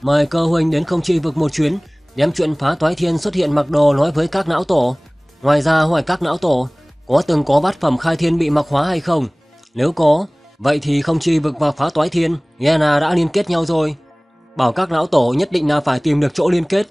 Mời cơ Huynh đến không chi vực một chuyến, đem chuyện phá toái thiên xuất hiện mặc đồ nói với các não tổ. Ngoài ra hỏi các não tổ, có từng có bát phẩm khai thiên bị mặc hóa hay không? Nếu có, vậy thì không chi vực và phá toái thiên, nghe là đã liên kết nhau rồi. Bảo các não tổ nhất định là phải tìm được chỗ liên kết,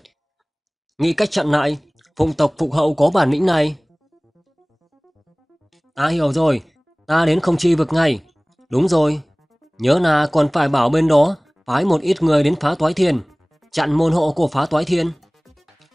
nghĩ cách chặn lại, phụng tộc phục hậu có bản lĩnh này. Ta hiểu rồi, ta đến không chi vực ngay. Đúng rồi, nhớ là còn phải bảo bên đó phái một ít người đến phá toái thiên, chặn môn hộ của phá toái thiên.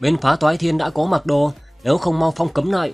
Bên phá toái thiên đã có mặc đồ, nếu không mau phong cấm lại,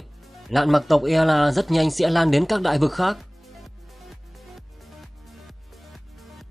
lạn mặc tộc e là rất nhanh sẽ lan đến các đại vực khác.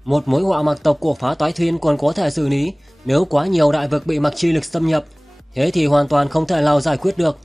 Một mối họa mặc tộc của phá toái thiên còn có thể xử lý nếu quá nhiều đại vực bị mặc chi lực xâm nhập Thế thì hoàn toàn không thể nào giải quyết được.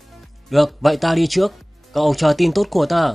Được, vậy ta đi trước. Cậu chờ tin tốt của ta.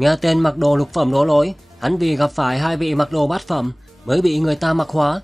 Nghe tên mặc đồ lục phẩm đó lỗi hắn vì gặp phải hai vị mặc đồ bát phẩm mới bị người ta mặc hóa.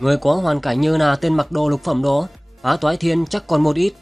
Người có hoàn cảnh như là tên mặc đồ lục phẩm đó, phá toái thiên chắc còn một ít.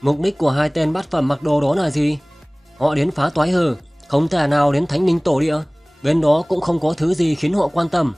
Mục đích của hai tên bát phẩm mặc đồ đó là gì? Họ đến phá toái hừ, không thể nào đến thánh ninh tổ địa. Bên đó cũng không có thứ gì khiến họ quan tâm.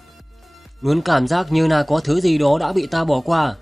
Luôn cảm giác như là có thứ gì đó đã bị ta bỏ qua.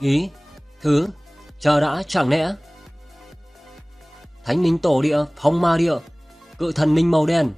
Ý, thứ, chờ đã chẳng lẽ. Thánh ninh tổ địa, phong ma địa, cự thần ninh màu đen.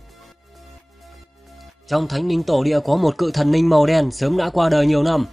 Trong thánh ninh tổ địa có một cự thần ninh màu đen sớm đã qua đời nhiều năm,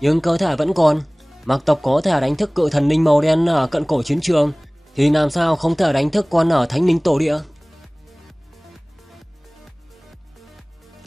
nhưng cơ thể vẫn còn. Mặc tộc có thể đánh thức cự thần ninh màu đen ở cận cổ chiến trường, thì làm sao không thể đánh thức con ở thánh ninh tổ địa?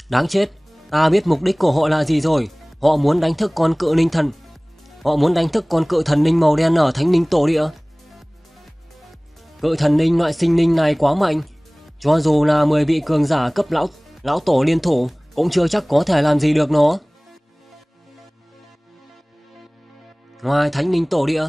Đáng chết, Ta biết mục đích của họ là gì rồi. Họ muốn đánh thức con cự ninh thần. Họ muốn đánh thức con cự thần ninh màu đen ở thánh ninh tổ địa. Cự thần ninh loại sinh linh này quá mạnh. Cho dù là 10 vị cường giả cấp lão lão tổ liên thủ cũng chưa chắc có thể làm gì được nó. Ngoài thánh linh tổ địa.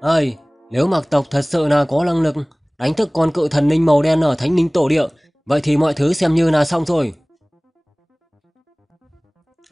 Ơi, nếu mặc tộc thật sự là có năng lực đánh thức con cự thần linh màu đen ở thánh linh tổ địa, vậy thì mọi thứ xem như là xong rồi.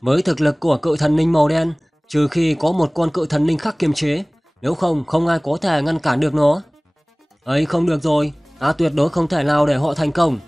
Với thực lực của cự thần linh màu đen, trừ khi có một con cự thần linh khác kiềm chế, nếu không không ai có thể ngăn cản được nó. ấy không được rồi, ta tuyệt đối không thể nào để họ thành công.